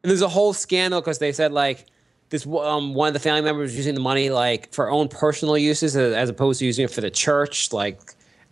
And there's a whole scandal because they said like this um, one of the family members was using the money like for own personal uses as, as opposed to using it for the church. Like,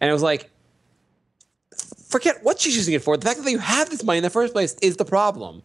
and it was like, forget what she's using it for. The fact that you have this money in the first place is the problem.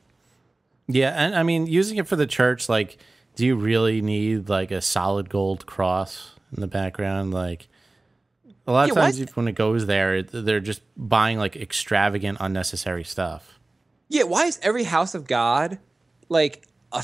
Yeah, and I mean, using it for the church, like, do you really need like a solid gold cross in the background? Like, a lot of Yeah, times when it goes there, they're just buying like extravagant, unnecessary stuff. Yeah, why is every house of God like a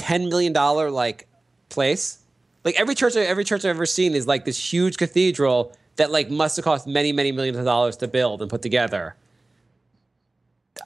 ten million dollar like place? Like every church, every church I've ever seen is like this huge cathedral that like must have cost many, many millions of dollars to build and put together.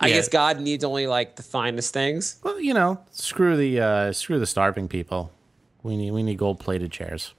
I Yeah. guess God needs only like the finest things. Well, you know, screw the uh, screw the starving people. We need we need gold plated chairs.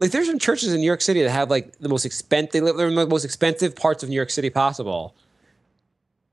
Like there's some churches in New York City that have like the most expensive. They live in the most expensive parts of New York City possible.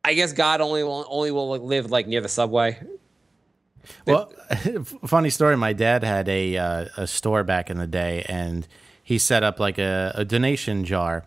I guess God only will only will live like near the subway. Well, funny story. My dad had a uh, a store back in the day, and he set up like a, a donation jar,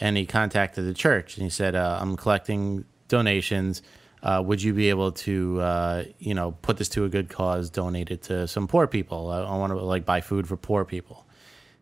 and he contacted the church, and he said, uh, "I'm collecting donations. Uh, would you be able to, uh, you know, put this to a good cause, donate it to some poor people? I, I want to like buy food for poor people."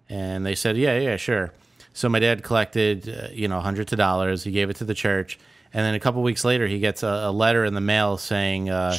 And they said, "Yeah, yeah, sure." So my dad collected, uh, you know, hundreds of dollars. He gave it to the church, and then a couple weeks later, he gets a, a letter in the mail saying, uh,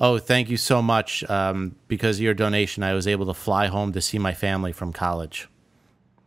"Oh, thank you so much. Um, because of your donation, I was able to fly home to see my family from college."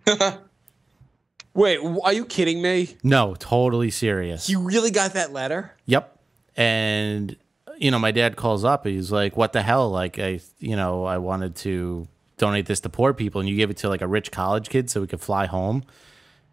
Wait, are you kidding me? No, totally serious. You really got that letter? Yep. And you know, my dad calls up. He's like, "What the hell? Like, I, you know, I wanted to donate this to poor people, and you gave it to like a rich college kid so we could fly home."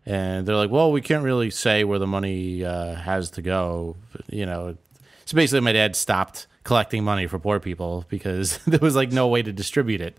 And they're like, "Well, we can't really say where the money uh, has to go." You know, so basically, my dad stopped collecting money for poor people because there was like no way to distribute it.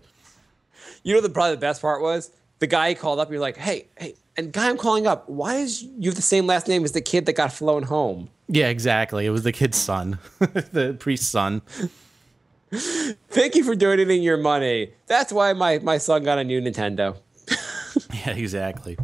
You know the probably the best part was the guy called up. You're like, hey, hey, and guy I'm calling up. Why is you have the same last name as the kid that got flown home? Yeah, exactly. It was the kid's son, the priest's son. Thank you for donating your money. That's why my my son got a new Nintendo. Yeah, exactly.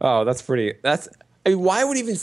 Oh, that's pretty. That's. I mean, why would even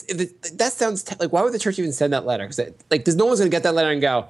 that sounds like why would the church even send that letter? Because like, there's no one's gonna get that letter and go,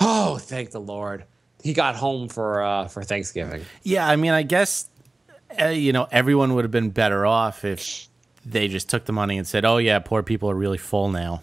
"Oh, thank the Lord, he got home for uh, for Thanksgiving." Yeah, I mean, I guess uh, you know everyone would have been better off if they just took the money and said, "Oh yeah, poor people are really full now."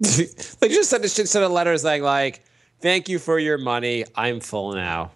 like just send a shit set of letters like like, "Thank you for your money. I'm full now."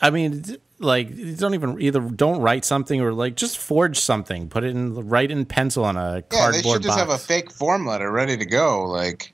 I mean, like you don't even either don't write something or like just forge something, put it in write in pencil on a Yeah, they should just box. have a fake form letter ready to go. Like,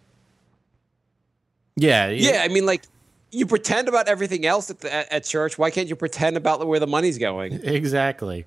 yeah, Yeah, I mean, like you pretend about everything else at, the, at, at church. Why can't you pretend about where the money's going? exactly.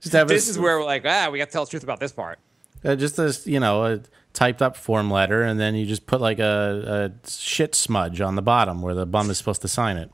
Just have This a, is where we're like, ah, we got to tell the truth about this part. uh, just this, you know, a typed up form letter, and then you just put like a, a shit smudge on the bottom where the bum is supposed to sign it.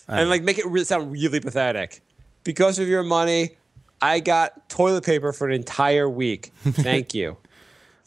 and like make it really sound really pathetic. Because of your money, I got toilet paper for an entire week. Thank you.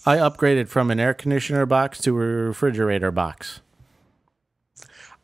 I upgraded from an air conditioner box to a refrigerator box.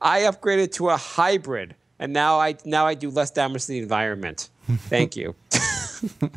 I upgraded to a hybrid, and now I now I do less damage to the environment. Thank you.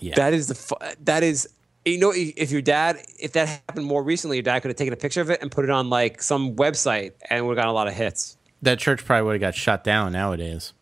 Yeah. That is the fu- that is you know if your dad if that happened more recently, your dad could have taken a picture of it and put it on like some website and would have gotten a lot of hits. That church probably would have got shut down nowadays.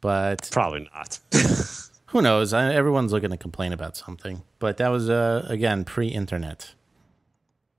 But Probably not. who knows? I, everyone's looking to complain about something. But that was uh, again pre-internet.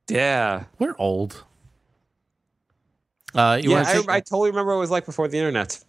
yeah. We're old. Uh, you yeah, I, I totally remember what it was like before the internet.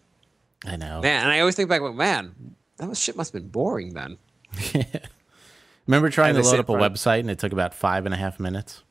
I know. Man, and I always think back, man, that was, shit must have been boring then. Remember trying to load up a part- website and it took about five and a half minutes.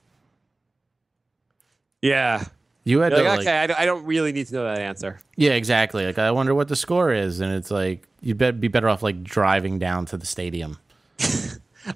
Yeah. You had You're to like, like, okay, I don't, I don't really need to know that answer. yeah, exactly. Like I wonder what the score is, and it's like you'd be better off like driving down to the stadium.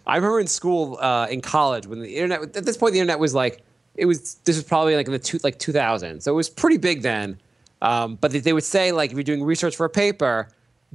I remember in school, uh, in college, when the internet at this point the internet was like it was. This was probably like in the two, like 2000, so it was pretty big then. Um, but they, they would say like if you're doing research for a paper,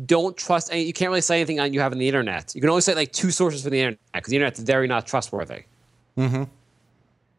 don't trust any. You can't really say anything on you have on the internet. You can only say like two sources for the internet because the internet's very not trustworthy. Mm-hmm.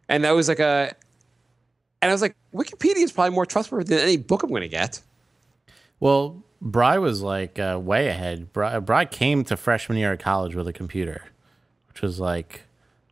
And that was like a, and I was like, Wikipedia is probably more trustworthy than any book I'm going to get. Well, Bri was like uh, way ahead. Bri, Bri came to freshman year of college with a computer, which was like,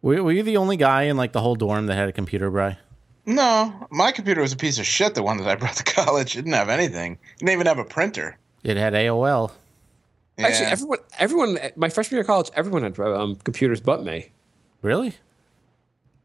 were, were you the only guy in like the whole dorm that had a computer, Bri? No, my computer was a piece of shit. The one that I brought to college it didn't have anything. It didn't even have a printer. It had AOL. Actually, everyone, everyone, my freshman year of college, everyone had um, computers but me. Really?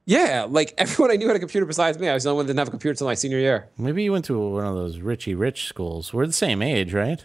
Yeah, like everyone I knew had a computer besides me. I was the only one that didn't have a computer until my senior year. Maybe you went to one of those Richie Rich schools. We're the same age, right?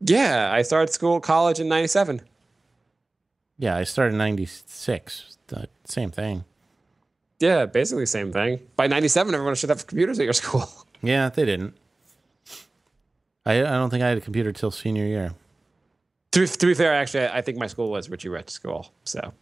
Yeah, I started school, college in '97. Yeah, I started in '96. The same thing. Yeah, basically same thing. By '97, everyone should have computers at your school. Yeah, they didn't. I, I don't think I had a computer till senior year. to, be, to be fair, actually, I think my school was Richie Rich School. So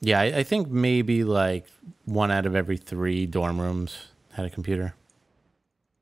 Yeah, I, I think maybe like one out of every three dorm rooms had a computer.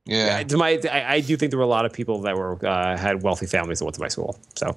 Yeah. to my, I, I do think there were a lot of people that were uh, had wealthy families that went to my school. So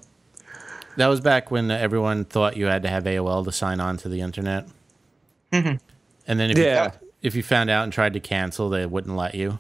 That was back when everyone thought you had to have AOL to sign on to the internet. And then if Yeah. you, if you found out and tried to cancel, they wouldn't let you.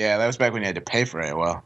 Yeah, that was back when you had to pay for AOL.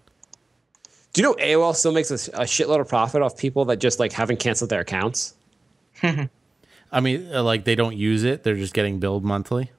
do you know AOL still makes a, a shitload of profit off people that just like haven't canceled their accounts? I mean, uh, like they don't use it; they're just getting billed monthly.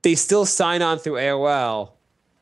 They still sign on through AOL,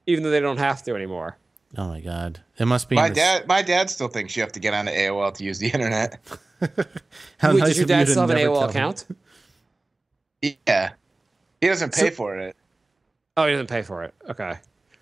even though they don't have to anymore. Oh my god, it must be. My in dad, my dad still thinks you have to get onto AOL to use the internet. How Wait, nice does your of you dad still have an AOL tell me. account? Yeah, he doesn't pay So- for it. Oh, he doesn't pay for it. Okay.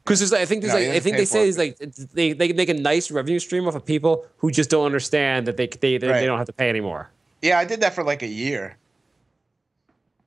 Because I think there's No, like, I think they say for is like they they can make a nice revenue stream off of people who just don't understand that they they they, Right. they don't have to pay anymore. Yeah, I did that for like a year.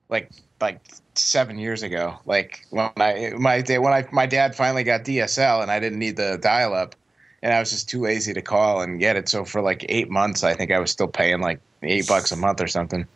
Like like seven years ago. Like when I my day when I my dad finally got DSL and I didn't need the dial up, and I was just too lazy to call and get it. So for like eight months, I think I was still paying like eight bucks a month or something.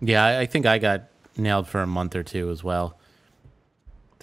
Yeah, I, I think I got nailed for a month or two as well.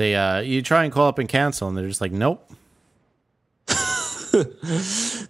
They uh, you try and call up and cancel, and they're just like, nope.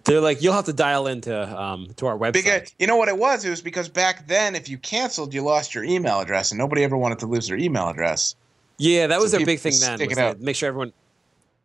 They're like, you'll have to dial into um to our website. Because you know what it was? It was because back then, if you canceled, you lost your email address, and nobody ever wanted to lose their email address. yeah, that So was their big thing then. stick was to out. make sure everyone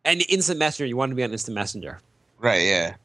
and instant messenger. You wanted to be on instant messenger. Right? Yeah.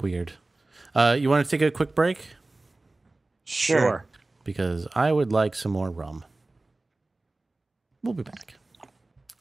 Weird. Uh, you want to take a quick break Sure. because I would like some more rum. We'll be back.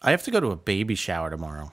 I have to go to a baby shower tomorrow.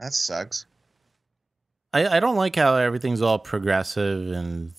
That sucks. I, I don't like how everything's all progressive and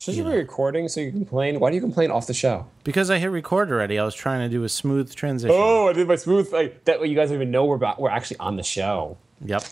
Should you be recording so you complain? Why do you complain off the show? because I hit record already, I was trying to do a smooth transition. Oh, I did my smooth like that. way You guys don't even know we're about, we're actually on the show. Yep.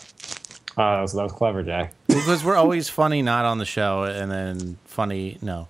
Oh, that was, that was clever, Jay. Because we're always funny not on the show and then funny no.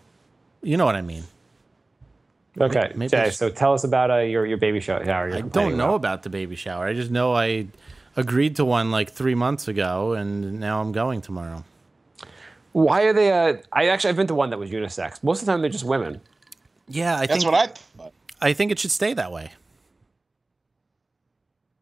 You know what I mean. Okay, Maybe Jay. So tell us about uh, your your baby shower. shower I don't know about. about the baby shower. I just know I agreed to one like three months ago, and now I'm going tomorrow. Why are they? Uh, I actually I've been to one that was unisex. Most of the time they're just women. Yeah, I That's think what I thought. I think it should stay that way.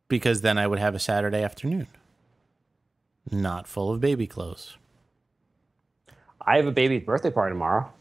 Because then I would have a Saturday afternoon. Not full of baby clothes. I have a baby's birthday party tomorrow.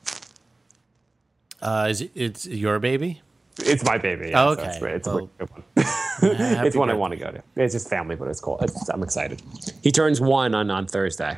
Uh, is it, it's your baby? It's my baby. Oh, yes, okay. that's right. It's Well, a good one. happy it's one I want to go to. It's just family, but it's cool. It's, I'm excited. He turns one on, on Thursday.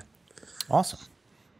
Awesome.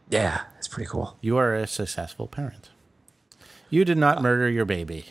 Yeah, it's pretty cool. You are a successful parent. You did not murder your baby.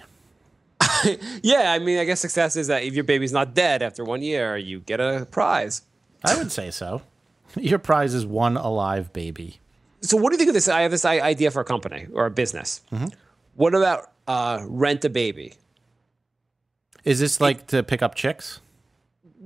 Yeah, I mean, I guess success is that if your baby's not dead after one year, you get a prize. I would say so. Your prize is one alive baby. So, what do you think of this? I have this idea for a company or a business. Mm-hmm. What about uh, rent a baby? Is this like to pick up chicks?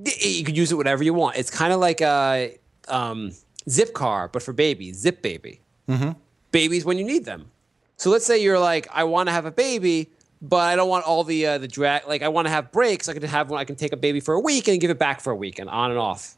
You could use it whatever you want. It's kind of like a um, zip car, but for babies. Zip baby. Mm-hmm. Babies when you need them. So let's say you're like, I want to have a baby, but I don't want all the uh, the drag. Like I want to have breaks. I can have one. I can take a baby for a week and give it back for a week and on and off.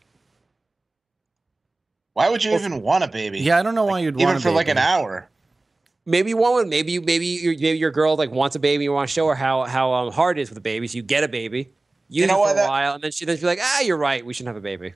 Why would you even want a baby? Yeah, I don't know why you'd even want a for like an hour. Maybe you want one. Maybe you maybe your maybe your girl like wants a baby. You want to show her how how um, hard it is with a baby. So you get a baby, use know it what, for a that- while, and then she then she's like, ah, you're right. We shouldn't have a baby.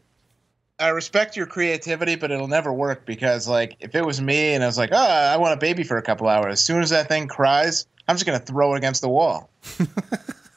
I respect your creativity, but it'll never work because, like, if it was me and I was like, "Oh, I want a baby for a couple hours," as soon as that thing cries, I'm just gonna throw it against the wall.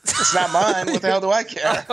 it's not mine. What the hell do I care?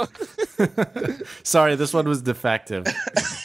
Sorry, this one was defective.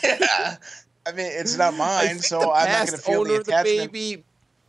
yeah, I mean, it's not mine, so I'm not gonna feel owner the of the baby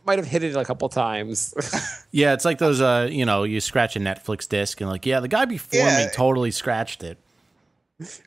might have hit it a couple times. Yeah, it's like those. Uh, you know, you scratch a Netflix disc and like, yeah, the guy before Yeah. me totally scratched it.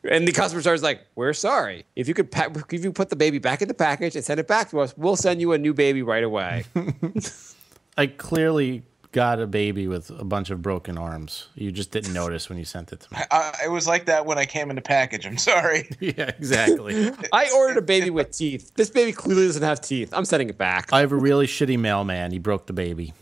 and the customer service is like, "We're sorry. If you could, pa- if you put the baby back in the package and send it back to us, we'll send you a new baby right away." I clearly got a baby with a bunch of broken arms. You just didn't notice when you sent it to me. I, it was like that when I came in the package. I'm sorry. yeah, exactly. I ordered a baby with teeth. This baby clearly doesn't have teeth. I'm sending it back. I have a really shitty mailman. He broke the baby.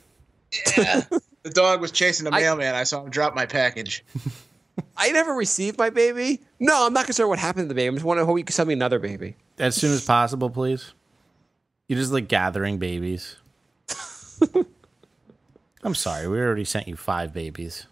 Yeah. the dog was chasing the mailman. I saw him drop my package. I never received my baby. No, I'm not concerned what happened to the baby. I'm just wondering how you can send me another baby. As soon as possible, please. You're just like gathering babies. I'm sorry, we already sent you five babies.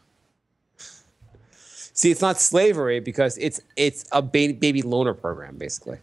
See, it's not slavery because it's it's a baby, baby loaner program basically.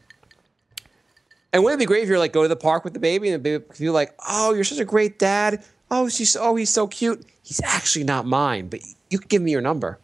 And wouldn't it be great if you're like go to the park with the baby and the baby feel like, oh, you're such a great dad. Oh, she's oh, he's so cute. He's actually not mine, but you could give me your number.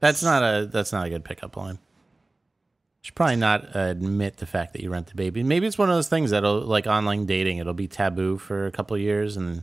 That's not a that's not a good pickup line. You should probably not admit the fact that you rent the baby. Maybe it's one of those things that'll like online dating. It'll be taboo for a couple of years and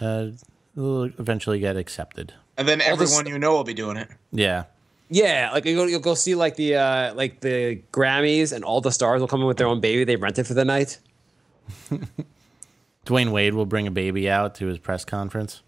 uh, it'll eventually get accepted. And then All this- everyone you know will be doing it. Yeah. Yeah, like you'll, you'll go see like the uh, like the Grammys and all the stars will come in with their own baby they rented for the night. Dwyane Wade will bring a baby out to his press conference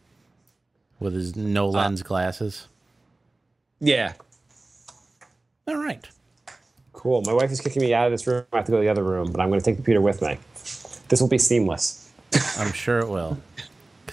with his no lens glasses. Yeah. All right. Cool. My wife is kicking me out of this room. I have to go to the other room, but I'm going to take the computer with me. This will be seamless. I'm sure it will.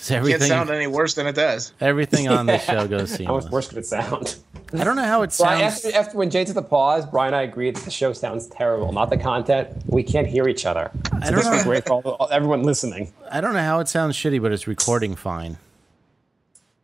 Because Can't sound any worse than it does. everything on this Yeah. show goes How seamless. much worse could it sound? I don't know how it Brian, sounds. after, after when Jay took the pause, Brian and I agreed that the show sounds terrible, not the content. We can't hear each other. I So don't this know. great for all, all- everyone listening. I don't know how it sounds shitty, but it's recording fine.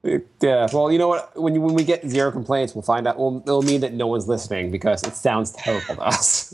Yeah. Well, you know what? When you, when we get zero complaints, we'll find out. Well, it'll mean that no one's listening because it sounds terrible to us.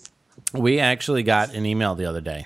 We actually got an email the other day.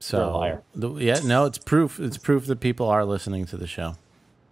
So You're a liar. the- yeah, no, it's proof. It's proof that people are listening to the show.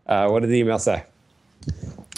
Uh, what did the email say?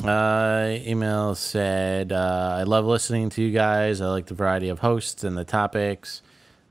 Uh, email said, uh, "I love listening to you guys. I like the variety of hosts and the topics.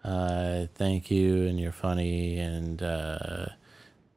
Uh, thank you, and you're funny. And uh,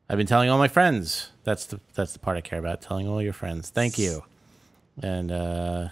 I've been telling all my friends. That's the that's the part I care about. Telling all your friends. Thank you. And uh,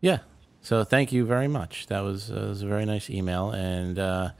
yeah, so thank you very much. That was, uh, was a very nice email. And uh,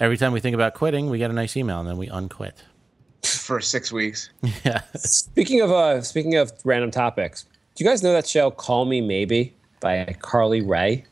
every time we think about quitting, we get a nice email, and then we unquit. For six weeks. yeah. Speaking of uh, speaking of random topics, do you guys know that show "Call Me Maybe" by Carly Rae?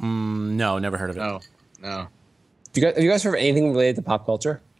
Mm, no, never heard of it. No, no. Do you guys have you guys heard of anything related to pop culture?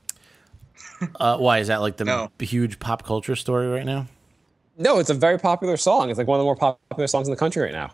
Uh, why is that like the No. huge pop culture story right now? No, it's a very popular song. It's like one of the more popular songs in the country right now.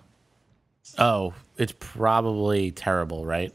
Oh, it's probably terrible, right?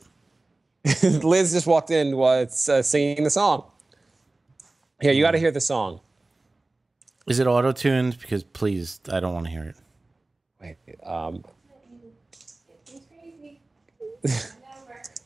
Liz just walked in while it's uh, singing the song. Here, you got to hear the song. Is it auto tuned? Because please, I don't want to hear it. Wait, um,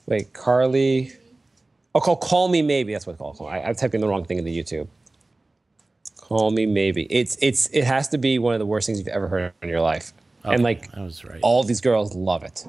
wait, Carly. Oh, call call me maybe. That's what it's called. I, I'm typing the wrong thing in the YouTube. Call me maybe. It's it's it has to be one of the worst things you've ever heard in your life, and like I was right. all these girls love it.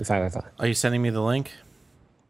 Let me find- let me find- Are you sending me the link?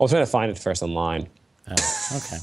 I was trying to find it first online. Oh, okay.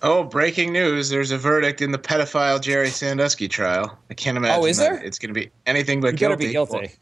Oh, breaking news! There's a verdict in the pedophile Jerry Sandusky trial. I can't imagine. Oh, is there? It's going to be anything but You gotta guilty. be guilty.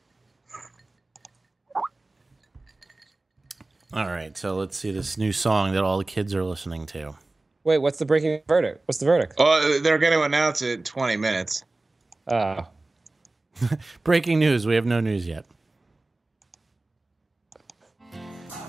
All right, so let's see this new song that all the kids are listening to. Wait, what's the breaking verdict? What's the verdict? Oh, they're going to announce it in 20 minutes. Uh, Breaking news: We have no news yet.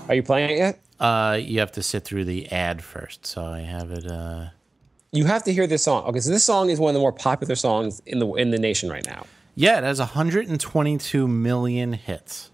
Are you playing it yet? Uh, you have to sit through the ad first, so I have it. Uh, You have to hear this song. Okay, so this song is one of the more popular songs in the in the nation right now. yeah, it has 122 million hits.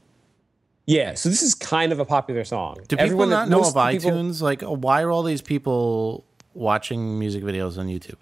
Yeah, so this is kind of a popular song. Do people not know of iTunes? Like, uh, why are all these people watching music videos on YouTube?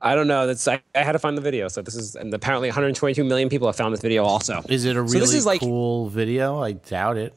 I don't know. That's I, I had to find the video. So this is and apparently 122 million people have found this video also. Is it a So really this is like- cool video? I doubt it.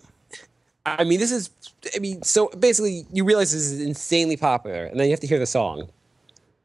I mean, this is. I mean, so basically, you realize this is insanely popular, and then you have to hear the song.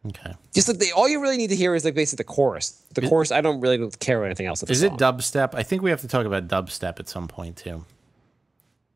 Okay. Just like the, all you really need to hear is like basically the chorus. The chorus, I don't really care about anything else. With the Is it dubstep? I think we have to talk about dubstep at some point too.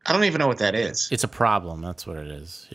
I don't even know what that is. It's a problem. That's what it is.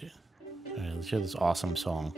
All right, let's hear this awesome song.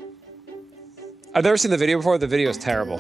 I've never seen the video before. The video is terrible.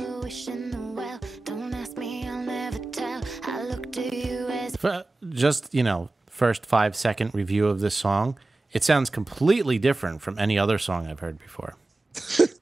Just you know, first five second review of this song, it sounds completely different from any other song I've heard before.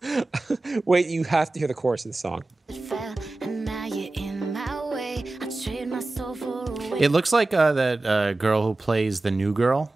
Wait, you have to hear the chorus of the song. It looks like uh, that uh, girl who plays the new girl.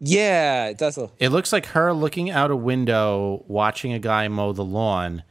Yeah, it does. Look. It looks like her looking out a window, watching a guy mow the lawn,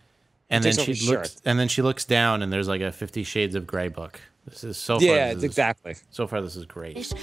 and He then she looks, shirt. and then she looks down, and there's like a Fifty Shades of Grey book. This is so far. Yeah, this it's is- exactly. So far, this is great.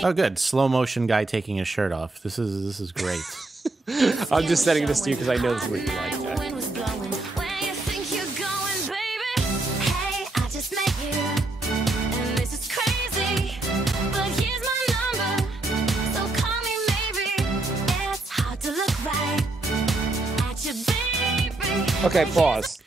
Oh, good. Slow motion guy taking his shirt off. This is this is great. I'm just setting this to you because I know this is what you like. Jack. Wind was blowing. Where you think you're going, baby? Hey, I just met you, and this is crazy. But here's my number, so call me maybe. It's hard to look right at you, baby. Okay, pause.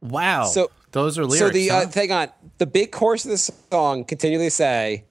Wow. So those are lyrics. So the huh? uh, hang on, the big chorus of the song continually say,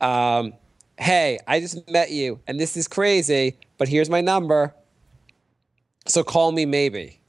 um, "Hey, I just met you, and this is crazy, but here's my number. So call me maybe."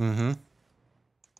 mm-hmm.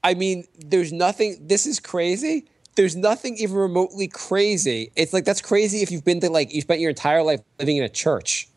I mean, there's nothing. This is crazy. There's nothing even remotely crazy. It's like that's crazy if you've been to like you spent your entire life living in a church.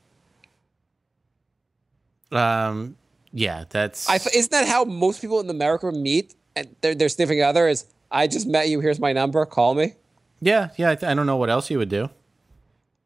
Um. Yeah, that's. I, isn't that how most people in America meet? And their their significant other is, "I just met you. Here's my number. Call me." Yeah, yeah. I, th- I don't know what else you would do.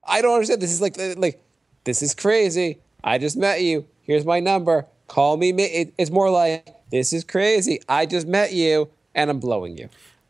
I don't understand. This is like like this is crazy. I just met you. Here's my number. Call me. ma- It, it's more like this is crazy. I just met you and I'm blowing you.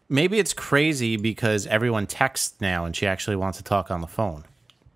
Maybe it's crazy because everyone texts now, and she actually wants to talk on the phone.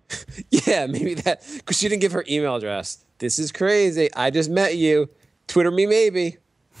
Yeah, maybe that because she didn't give her email address. This is crazy. I just met you. Twitter me maybe.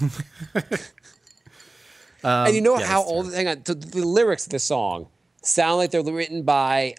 and you know Um, yeah, how old? Hang on. The, the lyrics of this song sound like they're written by.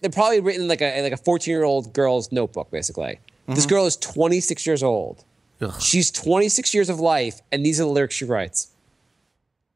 They're probably written like a like a fourteen year old girl's notebook. Basically, this Mhm. girl is twenty six years old. Ugh. She's twenty six years of life, and these are the lyrics she writes.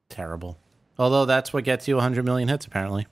Terrible. Although that's what gets you 100 million hits, apparently.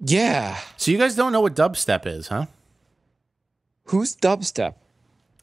Yeah. So you guys don't know what dubstep is, huh? Who's dubstep?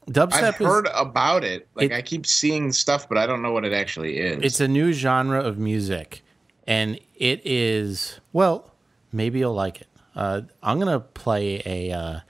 Dubstep I've is heard about it. Like It- I keep seeing stuff, but I don't know what it actually is. it's a new genre of music, and it is well. Maybe you'll like it. Uh, I'm gonna play a uh,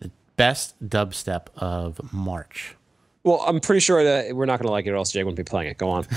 the best dubstep of March. Well, I'm pretty sure that we're not going to like it, or else Jake wouldn't be playing it. Go on.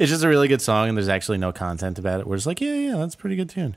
It's just a really good song, and there's actually no content about it. We're just like, yeah, yeah, that's a pretty good tune.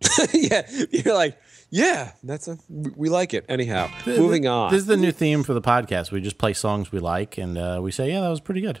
yeah, you're like, yeah, that's a we like it. Anyhow, moving on. This is the new theme for the podcast. We just play songs we like, and uh, we say, yeah, that was pretty good.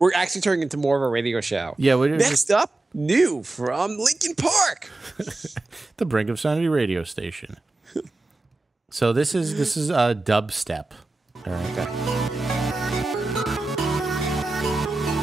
We're actually turning into more of a radio show. Yeah, we're Next just- up, New from Linkin Park. the brink of sanity radio station. So this is this is uh, dubstep. All right.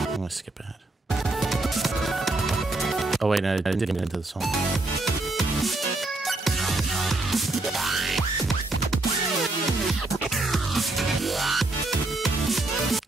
I'm gonna skip ahead. Oh wait, no, I didn't get into the song.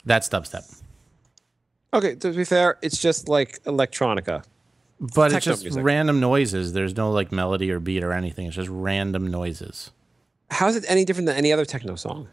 That's dubstep, Okay, to be fair, it's just like electronica. but it's just music. random noises. There's no like melody or beat or anything. It's just random noises. How is it any different than any other techno song?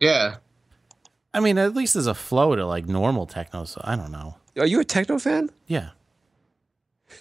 Yeah. I mean, at least there's a flow to like normal techno. So I don't know. Are you a techno fan? Yeah.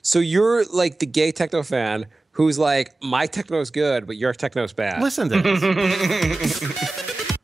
So you're like the gay techno fan who's like, my techno's good, but your techno's bad. Listen to this.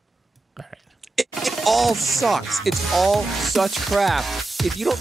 It, it all sucks. It's all such crap. If you don't,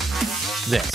this.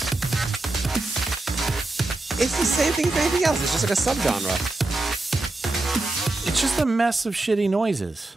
it's the same thing as anything else. It's just like a subgenre. It's just a mess of shitty noises.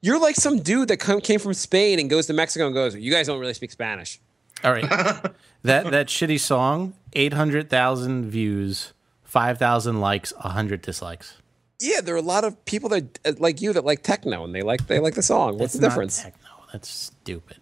You're like some dude that come, came from Spain and goes to Mexico and goes, "You guys don't really speak Spanish." All right. that that shitty song, 800,000 views, 5,000 likes, 100 dislikes. Yeah, there are a lot of people that uh, like you that like techno and they like they like the song. What's the difference? techno. That's stupid.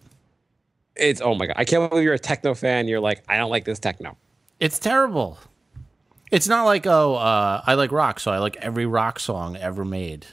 It's oh my god! I can't believe you're a techno fan. You're like, I don't like this techno. It's terrible. It's not like, oh, uh, I like rock, so I like every rock song ever made.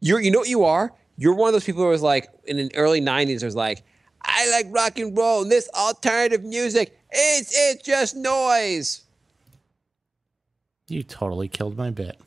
You're you know what you are? You're one of those people who was like in the early '90s. Was like, I like rock and roll and this alternative music. It's it's just noise. You totally killed my bit.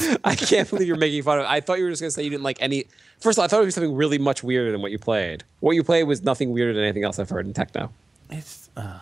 I can't believe you're making fun of. it. I thought you were just gonna say you didn't like any. First of all, I thought it would be something really much weirder than what you played. What you played was nothing weirder than anything else I've heard in techno. It's, uh,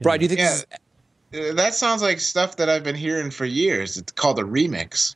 Brian, do you think Yeah. is, Uh, That sounds like stuff that I've been hearing for years. It's called a remix.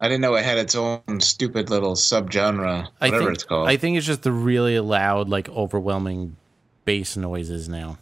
I didn't know it had its own stupid little subgenre, I whatever think, it's called. I think it's just the really loud, like overwhelming bass noises now.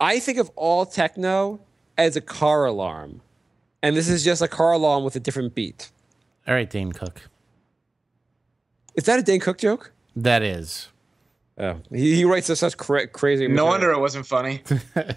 I think of all techno as a car alarm, and this is just a car alarm with a different beat. All right, Dane Cook. Is that a Dane Cook joke? That is. Oh, he, he writes this such cra- crazy. no material. wonder it wasn't funny. yeah,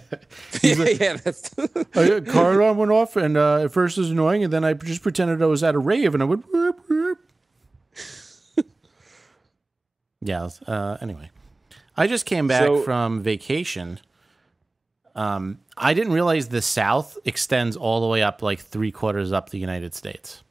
yeah, that's A car alarm went off, and uh, at first it was annoying, and then I just pretended I was at a rave, and I went. Whoop, whoop. yeah. Uh, anyway, I just came back So- from vacation. Um, I didn't realize the South extends all the way up, like three quarters up the United States,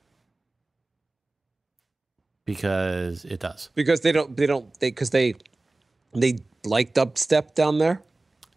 because it does. because they don't they don't they because they they like dubstep down there.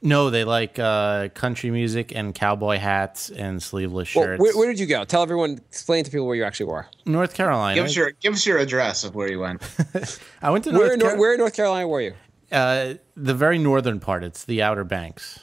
No, they like uh, country music and cowboy hats and sleeveless Well, shirts. where, where did you go? Tell everyone, explain to people where you actually were. North Carolina. Give us your give us your address of where you went. I went to Where North in, Nor- Car- where in North Carolina were you? uh, the very northern part. It's the Outer Banks.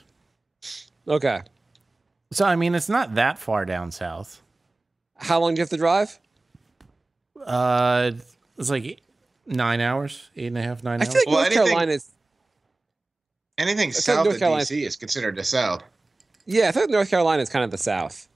Okay. So I mean, it's not that far down south. How long do you have to drive? Uh, it's like nine hours, eight and a half, nine I hours. feel like Well, North anything- Carolina is. Anything feel like south North of DC is considered the South. Yeah, I feel like North Carolina is kind of the South.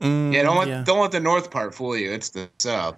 Mm, Yeah, don't let yeah. don't let the North part fool you. It's the South.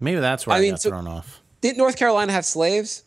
Maybe that's where I, I mean, got so- thrown off. Did North Carolina have slaves?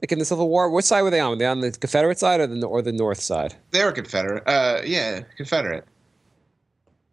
Like in the Civil War? Which side were they on? Were they on the Confederate side or the or the North side? They were Confederate. Uh, yeah, Confederate.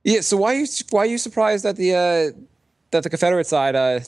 Yeah. So why are you why are you surprised that the uh, that the Confederate side uh,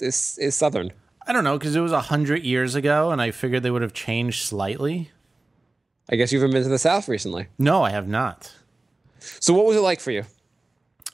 is is Southern? I don't know because it was a hundred years ago, and I figured they would have changed slightly. I guess you haven't been to the South recently. No, I have not. So what was it like for you?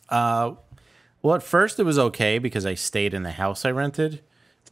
Uh, well, at first it was okay because I stayed in the house I rented,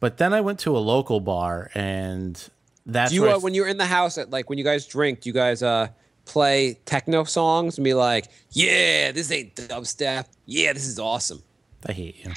but then I went to a local bar, and that's Do you uh, when you're in the house at like when you guys drink, do you guys uh play techno songs and be like, yeah, this ain't dubstep. Yeah, this is awesome. I hate you.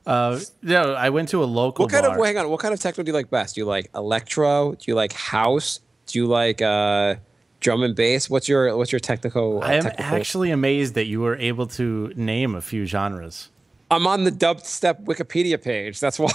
uh, no, I went to a local What kind bar. of hang on? What kind of techno do you like best? Do you like electro? Do you like house? Do you like uh, drum and bass? What's your what's your technical? Uh, I am technical- actually amazed that you were able to name a few genres. I'm on the dubstep Wikipedia page. That's why.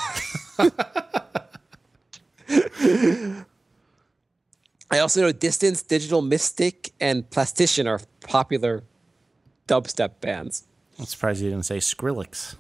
I also know Distance, Digital Mystic, and Plastician are popular dubstep bands. I'm surprised you didn't say Skrillex.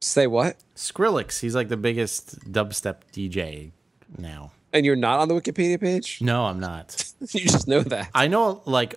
Say what? Skrillex. He's like the biggest dubstep DJ now. And you're not on the Wikipedia page? No, I'm not. you just know that. I know like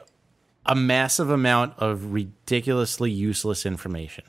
a massive amount of ridiculously useless information.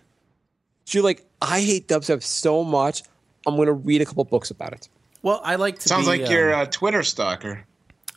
You're like, I hate dubstep so much. I'm gonna read a couple books about it. Well, I like to Sounds be, like you're um, a Twitter stalker.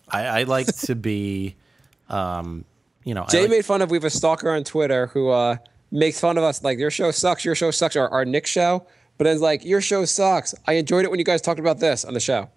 I, I like to be, um, you know, Jay like- made fun of. We have a stalker on Twitter who uh, makes fun of us. Like your show sucks. Your show sucks. Our, our Nick show. But it's like your show sucks. I enjoyed it when you guys talked about this on the show.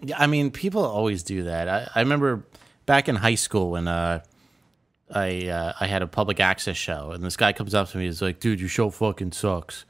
Yeah, I mean, people always do that. I, I remember back in high school when uh, I uh, I had a public access show, and this guy comes up to me. He's like, "Dude, your show fucking sucks."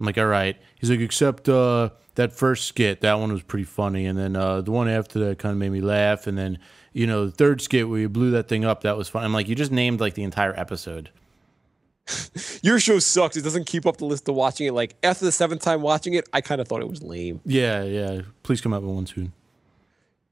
I'm like, "All right." He's like, "Except uh, that first skit, that one was pretty funny, and then uh, the one after that kind of made me laugh, and then you know the third skit where you blew that thing up, that was fun." I'm like, "You just named like the entire episode." Your show sucks. It doesn't keep up the list of watching it. Like after the seventh time watching it, I kind of thought it was lame. Yeah, yeah. Please come out with one soon.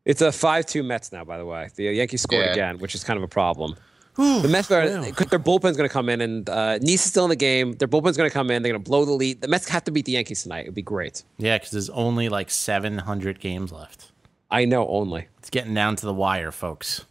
It's a five-two Mets now, by the way. The Yankees scored Yeah. again, which is kind of a problem. The Mets are because their bullpen's going to come in, and uh, Niese is still in the game. Their bullpen's going to come in. They're going to blow the lead. The Mets have to beat the Yankees tonight. It'd be great. Yeah, because there's only like 700 games left. I know only. It's getting down to the wire, folks.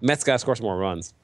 Mets got to score some more runs.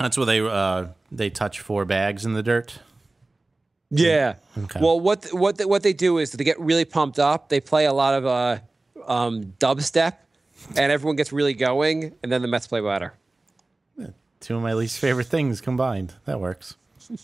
That's where they uh, they touch four bags in the dirt. Yeah. Okay. Well, what what they, what they do is they get really pumped up. They play a lot of uh, um, dubstep, and everyone gets really going, and then the Mets play better. Two of my least favorite things combined. That works.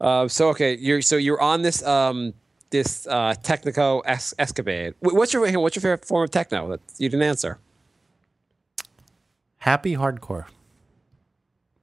Uh, so okay, you're so you're on this um, this uh, technico es- escapade. What's your what's your favorite form of techno? That you didn't answer. Happy hardcore.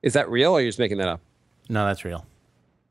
Is that real, or you're just making that up? No, that's real.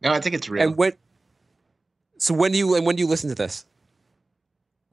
No, I think it's real. And when? So when do you and when do you listen to this?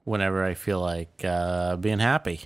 Whenever I feel like uh, being happy.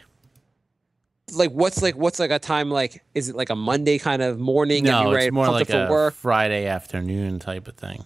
Like what's like what's like a time like? Is it like a Monday kind of morning? No, it's more like a work. Friday afternoon type of thing.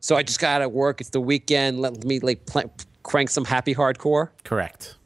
So I just got to work. It's the weekend. Let me like pl- crank some happy hardcore. Correct.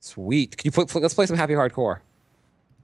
Sweet. Can you put, let's play some happy hardcore.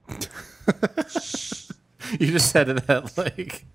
You just said that like.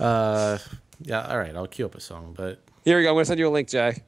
Uh, yeah. All right, I'll cue up a song, but Here we go. I'm gonna send you a link, Jay.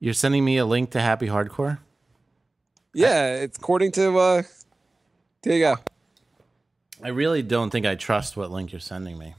You're sending me a link to Happy Hardcore. Yeah, it's according to. uh There you go. I really don't think I trust what link you're sending me.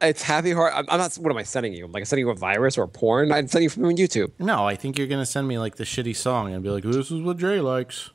It's happy heart. I'm, I'm not. What am I sending you? Like I'm sending you a virus or a porn? I'm sending you from YouTube. No, I think you're gonna send me like the shitty song and be like, "This is what Jay likes."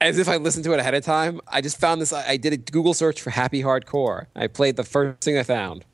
As if I listened to it ahead of time. I just found this. I I did a Google search for happy hardcore. I played the first thing I found.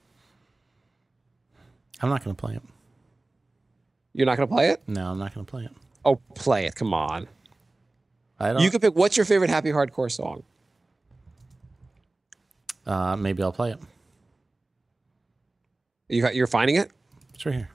I'm not gonna play it. You're not gonna play it? No, I'm not gonna play it. Oh, play it. Come on. I don't. You can pick. What's your favorite happy hardcore song? Uh, maybe I'll play it. You got. You're finding it. It's right here.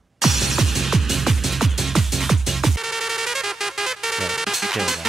Right, here we go.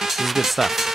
This is good stuff.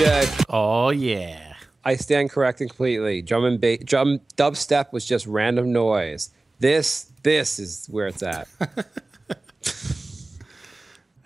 Good. Oh yeah. I stand corrected completely. Drum and bass, drum dubstep was just random noise. This, this is where it's at.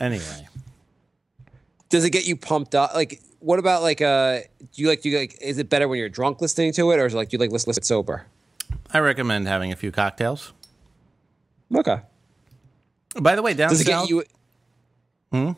Anyway, Does it get you pumped up? Like, what about like, uh, do you like, do you like, is it better when you're drunk listening to it, or is it like, do you like listen, listen sober? I recommend having a few cocktails. Okay. By the way, down Does it south, get you? Hmm?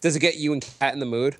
Does it get you and Cat in the mood?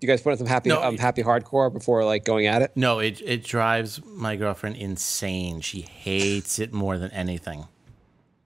You guys put on some happy, No. um, happy hardcore before like going at it? No, it it drives my girlfriend insane. She hates it more than anything.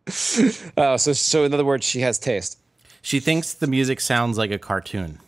Oh, so so in other words, she has taste. She thinks the music sounds like a cartoon.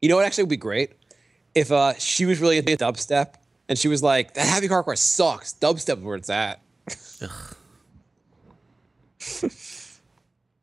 You know what actually would be great? If uh she was really into dubstep and she was like, that happy hardcore sucks. Dubstep is where it's at.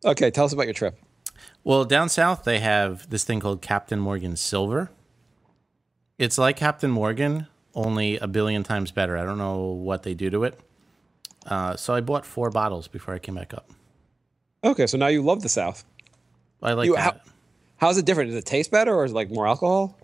okay, tell us about your trip. Well, down south they have this thing called Captain Morgan Silver. It's like Captain Morgan, only a billion times better. I don't know what they do to it. Uh, so I bought four bottles before I came back up. Okay, so now you love the South. I like You- that. how- how's it different? Does it taste better or is it like more alcohol?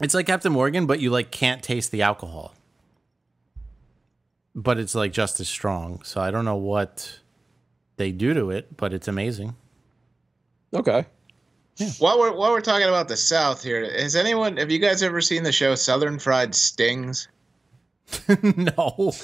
It's like Captain Morgan, but you like can't taste the alcohol. But it's like just as strong. So I don't know what they do to it, but it's amazing. Okay. While we're while we're talking about the South here, has anyone have you guys ever seen the show Southern Fried Stings? no.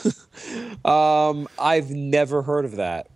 Um, I've never heard of that.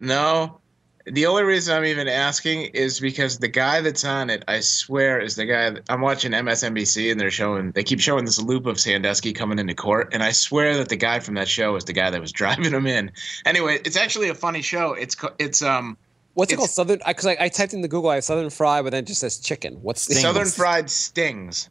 No. The only reason I'm even asking is because the guy that's on it, I swear, is the guy that, I'm watching MSNBC and they're showing they keep showing this loop of Sandusky coming into court, and I swear that the guy from that show is the guy that was driving him in. Anyway, it's actually a funny show. It's it's um What's it called? Southern? Because I, I typed in the Google, I have Southern Fry, but then it just says chicken. What's the Southern Fried Stings.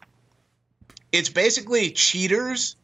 It's basically cheaters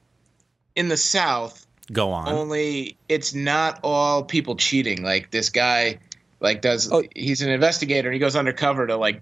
in the South. Go on. Only it's not all people cheating. Like this guy, like does oh. he's an investigator and he goes undercover to like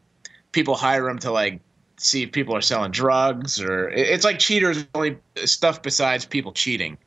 people hire him to like see if people are selling drugs or it's like cheaters only stuff besides people cheating.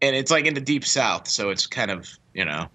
And it's like in the deep south, so it's kind of you know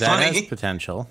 That funny. has potential.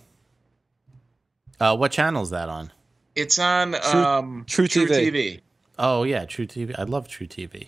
Uh, what channel is that on? It's on True- um, truTV. TV. Oh yeah, truTV. I love truTV.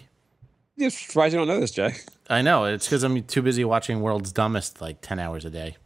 You're surprised you don't know this, Jay. I know it's because I'm too busy watching World's Dumbest like ten hours a day.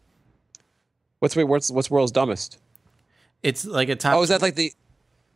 What's wait, what's what's world's dumbest? It's like a top. Oh, is that like the?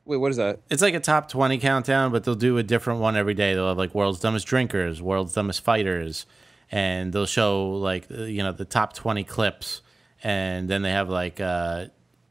Wait, what is that? It's like a top 20 countdown, but they'll do a different one every day. They'll have like world's dumbest drinkers, world's dumbest fighters, and they'll show like uh, you know the top 20 clips, and then they have like uh,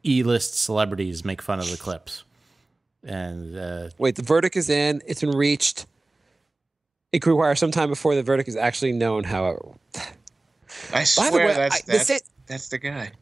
E-list celebrities make fun of the clips. And uh, Wait, the verdict is in. It's been reached. It could require some time before the verdict is actually known. However, I the swear way, that's I- that's, sa- that's the guy.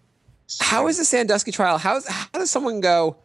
how is the Sandusky trial? How is how does someone go?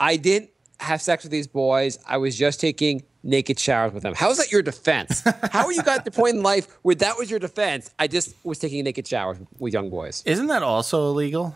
I didn't have sex with these boys. I was just taking naked showers with them. How is that your defense? how are you got to the point in life where that was your defense? I just was taking naked showers with young boys. isn't that also illegal?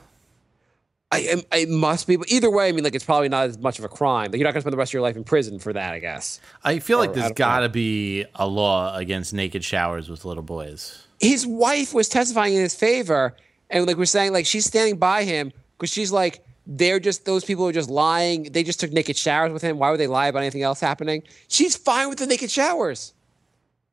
I, I it must be, but either way, I mean, like it's probably not as much of a crime. Like you're not gonna spend the rest of your life in prison for that, I guess. I feel Or like there's got to be a law against naked showers with little boys. his wife was testifying in his favor, and like we're saying, like she's standing by him because she's like, they're just those people are just lying. They just took naked showers with him. Why would they lie about anything else happening? She's fine with the naked showers.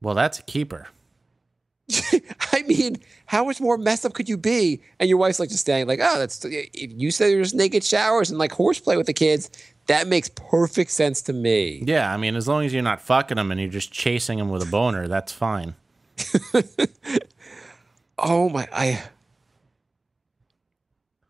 Well, that's a keeper. I mean, how much more messed up could you be? And your wife's like just standing like, oh, that's if you said there's naked showers and like horseplay with the kids, that makes perfect sense to me. Yeah, I mean, as long as you're not fucking them and you're just chasing them with a boner, that's fine. Oh my, I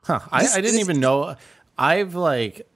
Huh. I, This- I didn't this- even know. I've like,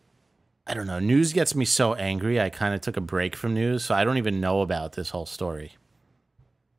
I don't know. News gets me so angry. I kind of took a break from news, so I don't even know about this whole story.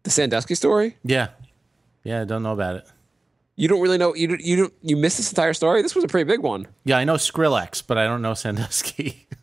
the Sandusky story. Yeah, yeah, I don't know about it. You don't really know. You don't, you don't, you missed this entire story. This was a pretty big one. Yeah, I know Skrillex, but I don't know Sandusky.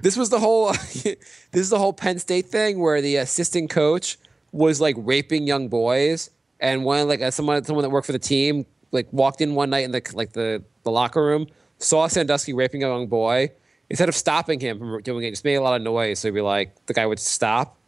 This was the whole this is the whole Penn State thing where the assistant coach was like raping young boys and one like uh, someone someone that worked for the team like walked in one night in the like the, the locker room saw Sandusky raping a young boy instead of stopping him from doing it just made a lot of noise so he'd be like the guy would stop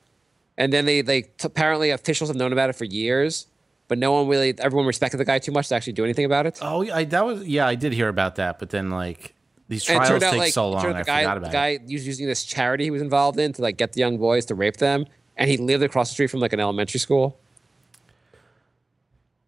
and then they they t- apparently officials have known about it for years but no one really everyone respected the guy too much to actually do anything about it oh, I, that was yeah, I did hear about that, but then like these trials take out like so long, out I the guy, forgot the about guy it. was using this charity he was involved in to like get the young boys to rape them, and he lived across the street from like an elementary school.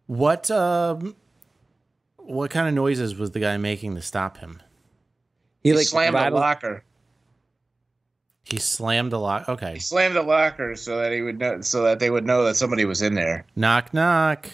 What um, what kind of noises was the guy making to stop him? He He like slammed a locker. He slammed a lock. Okay, He slammed the locker so that he would know, so that they would know that somebody was in there. knock knock.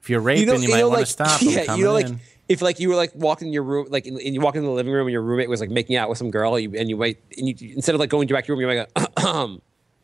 If you're raping, you, might want like, to stop. Yeah, you know, like in. if like you were like walking in your room, like and you walk into the living room and your roommate was like making out with some girl, you, and you wait, and you instead of like going direct to your room, you're like, ahem.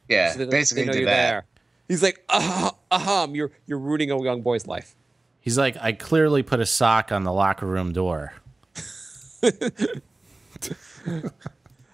Yeah, So they- basically they know did you're that. there. He's like, uh, ahem, you're you're ruining a young boy's life. He's like, I clearly put a sock on the locker room door.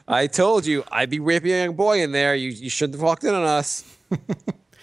I told you I'd be raping a young boy in there. You you shouldn't have walked in on us.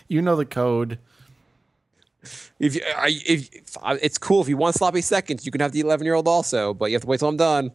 You know the code. If you, I, if, if I- it's cool if you want sloppy seconds, you can have the 11 year old also, but you have to wait till I'm done.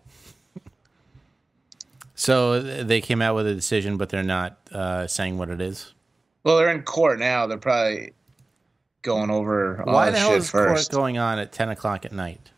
So they came out with a decision, but they're not uh, saying what it is. Well, they're in court now. They're probably going over all Why the the hell shit is court going on at ten o'clock at night?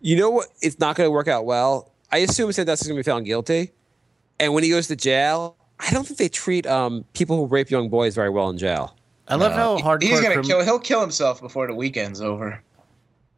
You know what? It's not going to work out well. I assume Sandusky's gonna be found guilty, and when he goes to jail, I don't think they treat um, people who rape young boys very well in jail. I love how hardcore. He's gonna crim- kill. He'll kill himself before the weekend's over.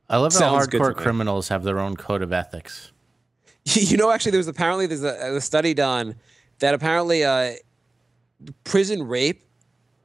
I love how Sounds good hardcore criminals have their own code of ethics. You know, actually, there was apparently there's a, a study done that apparently uh, prison rape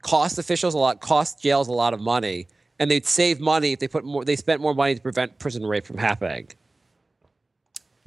cost officials a lot, cost jails a lot of money, and they'd save money if they put more, they spent more money to prevent prison rape from happening.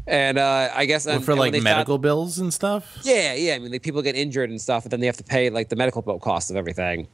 And uh, I guess and- for and like they found- medical bills and stuff. yeah, yeah. I mean, like, people get injured and stuff, but then they have to pay like the medical bill cost of everything.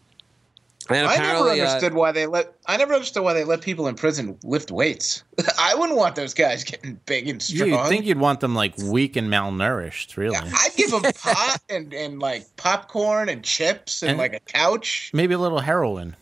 And I never apparently, uh, understood why they let. I never understood why they let people in prison lift weights. I wouldn't want those guys getting big and strong. You'd think you'd want them like weak and malnourished, really. I'd give them pot and, and like popcorn and chips and, And- like a couch. Maybe a little heroin.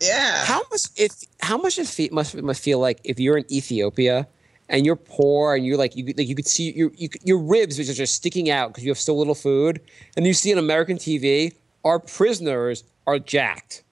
Yeah. How much if how much it fe- must must feel like if you're in Ethiopia and you're poor and you're like you like you could see your you, your ribs which are just sticking out because you have so little food and you see on American TV our prisoners are jacked.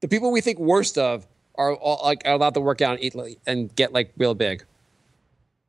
The people we think worst of are all, like are allowed to work out and eat like, and get like real big.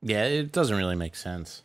Yeah, it doesn't really make sense.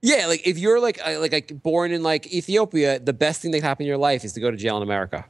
Yeah, like if you're like uh, like, like born in like Ethiopia, the best thing that can happen in your life is to go to jail in America.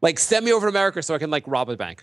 Like send me over to America so I can like rob a bank.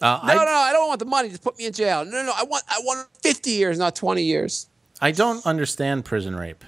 Uh, No, I, no, I don't want the money. Just put me in jail. No, No, no, I want I want 50 years, not 20 years. I don't understand prison rape.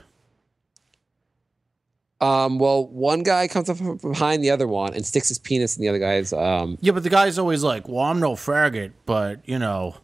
Um, well, one guy comes up from behind the other one and sticks his penis in the other guy's. Um, Yeah, but the guy's always like, "Well, I'm no faggot, but you know,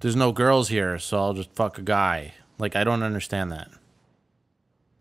there's no girls here, so I'll just fuck a guy." Like, I don't understand that.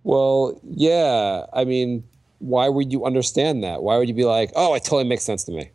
well, yeah. I mean, why would you understand that? Why would you be like, oh, it totally makes sense to me?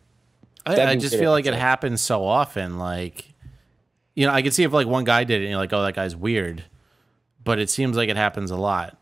I, I just feel like it happens so often. Like, you know, I could see if like one guy did it, and you're like, "Oh, that guy's weird," but it seems like it happens a lot.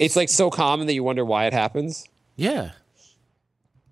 It's like so common that you wonder why it happens. Yeah.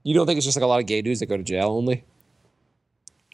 You don't think it's just like a lot of gay dudes that go to jail only?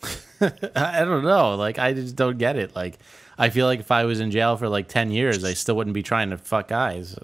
I don't know. Like, I just don't get it. Like, I feel like if I was in jail for like 10 years, I still wouldn't be trying to fuck guys.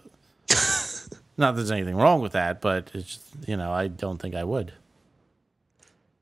Not that there's anything wrong with that, but it's, just, you know, I don't think I would.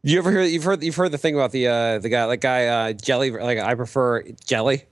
You ever hear? You've heard. You've heard the thing about the uh, the guy, like guy uh, jelly. Like I prefer jelly.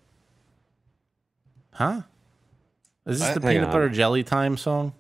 Huh? Is this What? the peanut on. butter jelly time song?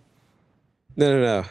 No, no, no.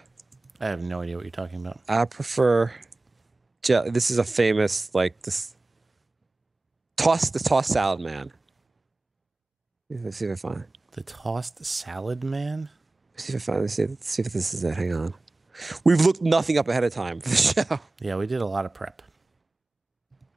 I have no idea what you're talking about. I prefer. Je- this is a famous like this. Toss the toss salad man. Let's see if I find. The tossed salad man? Let's see if I find. Let's see, let's see if this is it. Hang on. We've looked nothing up ahead of time for the show. Yeah, we did a lot of prep.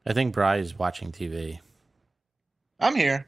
I think Bri is watching TV. I'm here.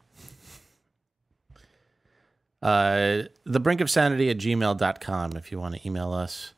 Uh, the brink of sanity at gmail.com if you want to email us.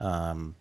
Um,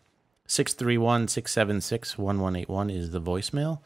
631 676 1181 is the voicemail.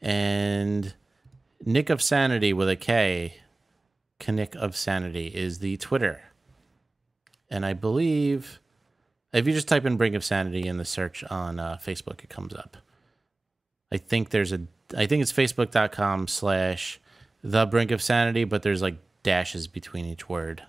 And Nick of Sanity with a K, Knick of Sanity, is the Twitter. And I believe if you just type in Brink of Sanity in the search on uh, Facebook, it comes up. I think there's a, I think it's facebook.com slash the brink of sanity, but there's like dashes between each word.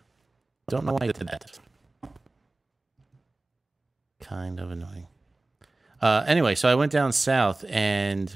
Don't know why I did that. Kind of annoying. Uh, anyway, so I went down south and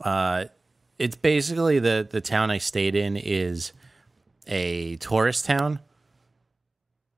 uh, it's basically the, the town I stayed in is a tourist town,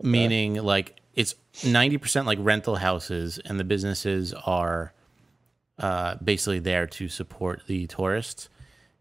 meaning like it's 90% like rental houses and the businesses are uh, basically there to support the tourists.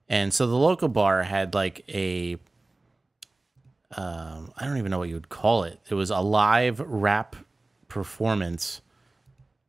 And so the local bar had like a, um, I don't even know what you would call it. It was a live rap performance,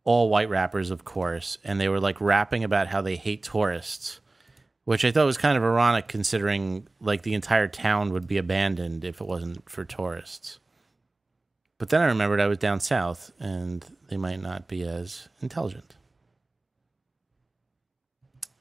all white rappers, of course. And they were like rapping about how they hate tourists, which I thought was kind of ironic considering like the entire town would be abandoned if it wasn't for tourists. But then I remembered I was down south and they might not be as intelligent.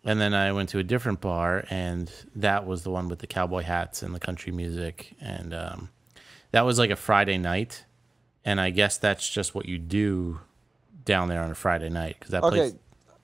And then I went to a different bar, and that was the one with the cowboy hats and the country music. And um, that was like a Friday night. And I guess that's just what you do down there on a Friday night because that Okay,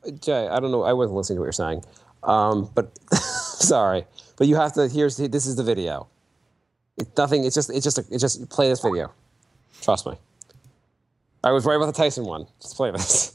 place. Jay, I don't know. I wasn't listening to what you're saying, um, but sorry. But you have to. Here's this is the video. It's nothing. It's just. It's just. A, it's just play this video. Trust me. I was right about the Tyson one. Just play this.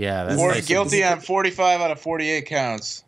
Yeah, that's Or guilty on 45 out of 48 counts.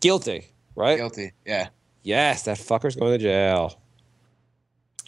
Guilty, right? Guilty. Yeah. Yes, that fucker's going to jail.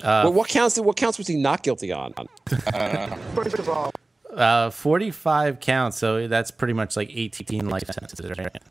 Uh, well, what counts? What counts was he not guilty on? First of all, Uh, 45 counts, so that's pretty much like 18 life sentences. Right?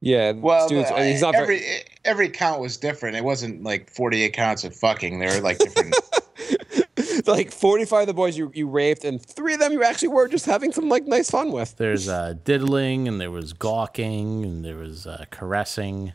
Yeah. Well, dude's- the- and he's not every very, every count was different. It wasn't like 48 counts of fucking. They were like different. like forty-five of the boys you, you raped, and three of them you actually were just having some like nice fun with. There's uh, diddling, and there was gawking, and there was uh, caressing.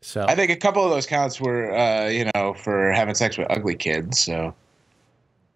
So I think a couple of those counts were, uh, you know, for having sex with ugly kids. So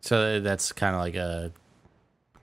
So that's kind of like a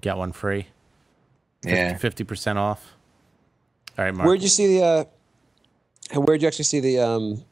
get one free. Yeah. fifty percent off. All right, Marc. Where'd you see the? uh Where'd you actually see the um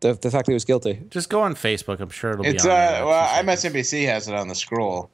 the the fact that he was guilty? Just go on Facebook. I'm sure it'll it's be uh, on. there. well, MSNBC has it on the scroll,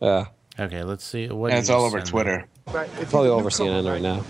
Yeah. Okay, let's see. What and it's all over? Twitter. right, if Probably over newcomer, CNN right now.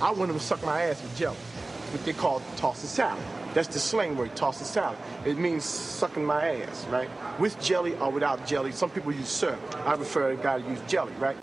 I want him to suck my ass with jelly. What they call toss the salad. That's the slang word, toss the salad. It means sucking my ass, right? With jelly or without jelly. Some people use syrup. I prefer a guy to use jelly, right?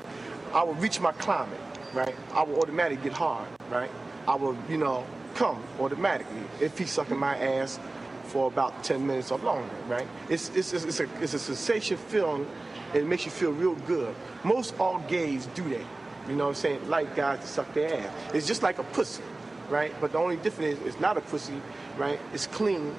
I will reach my climate, right? I will automatically get hard, right? I will, you know, come automatically if he's sucking my ass for about 10 minutes or longer, right? It's, it's, it's, it's, a, it's a sensation feeling. It makes you feel real good. Most all gays do that. You know what I'm saying? Like guys to suck their ass. It's just like a pussy, right? But the only difference is it's not a pussy, right? It's clean.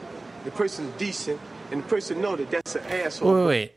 The person's decent, and the person know that that's an asshole. Wait, wait, wait.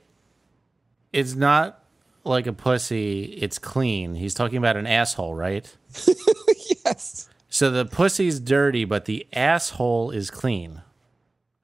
It's not like a pussy. It's clean. He's talking about an asshole, right? yes. So the pussy's dirty, but the asshole is clean.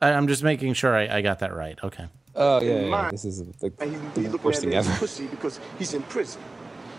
I, I'm just making sure I, I got that right. Okay. Oh yeah, in yeah. This is the, And the worst thing it as a ever. pussy because he's in prison.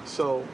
So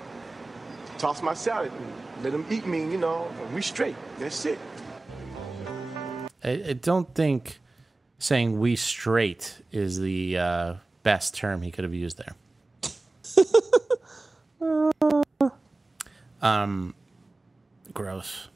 toss my salad and let him eat me, you know, we straight. That's it. I, I don't think saying "we straight" is the uh, best term he could have used there. um, gross.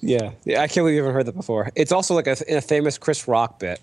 Yeah. yeah, I can't believe you haven't heard that before. It's also like a, a famous Chris Rock bit.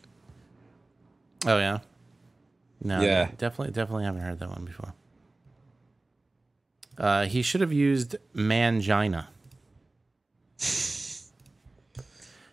Oh yeah. No. Yeah. Definitely, definitely haven't heard that one before. Uh, he should have used mangina.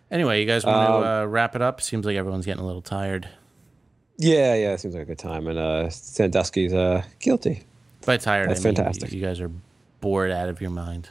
Anyway, you guys want Um, to uh, wrap it up? Seems like everyone's getting a little tired. Yeah, yeah, it seems like a good time. And uh, Sandusky's uh, guilty. By tired, That's I mean fantastic. You guys are bored out of your mind.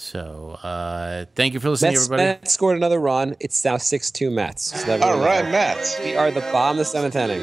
So, uh, thank you for listening, Mets, everybody. Mets scored another run. It's now 6 2 Mets. So that All really- right, Mets. We are the bomb the seventh inning.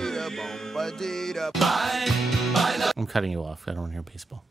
I'm cutting you off. I don't want to hear baseball.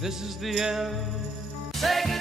This is the end.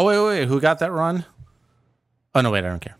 Oh wait, wait, wait. Who got that run? Oh no, wait. I don't care.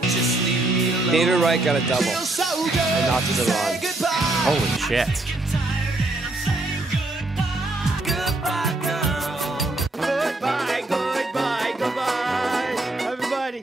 Just leave me alone. David Wright got a double. Feel so good And not to the say run. Holy shit!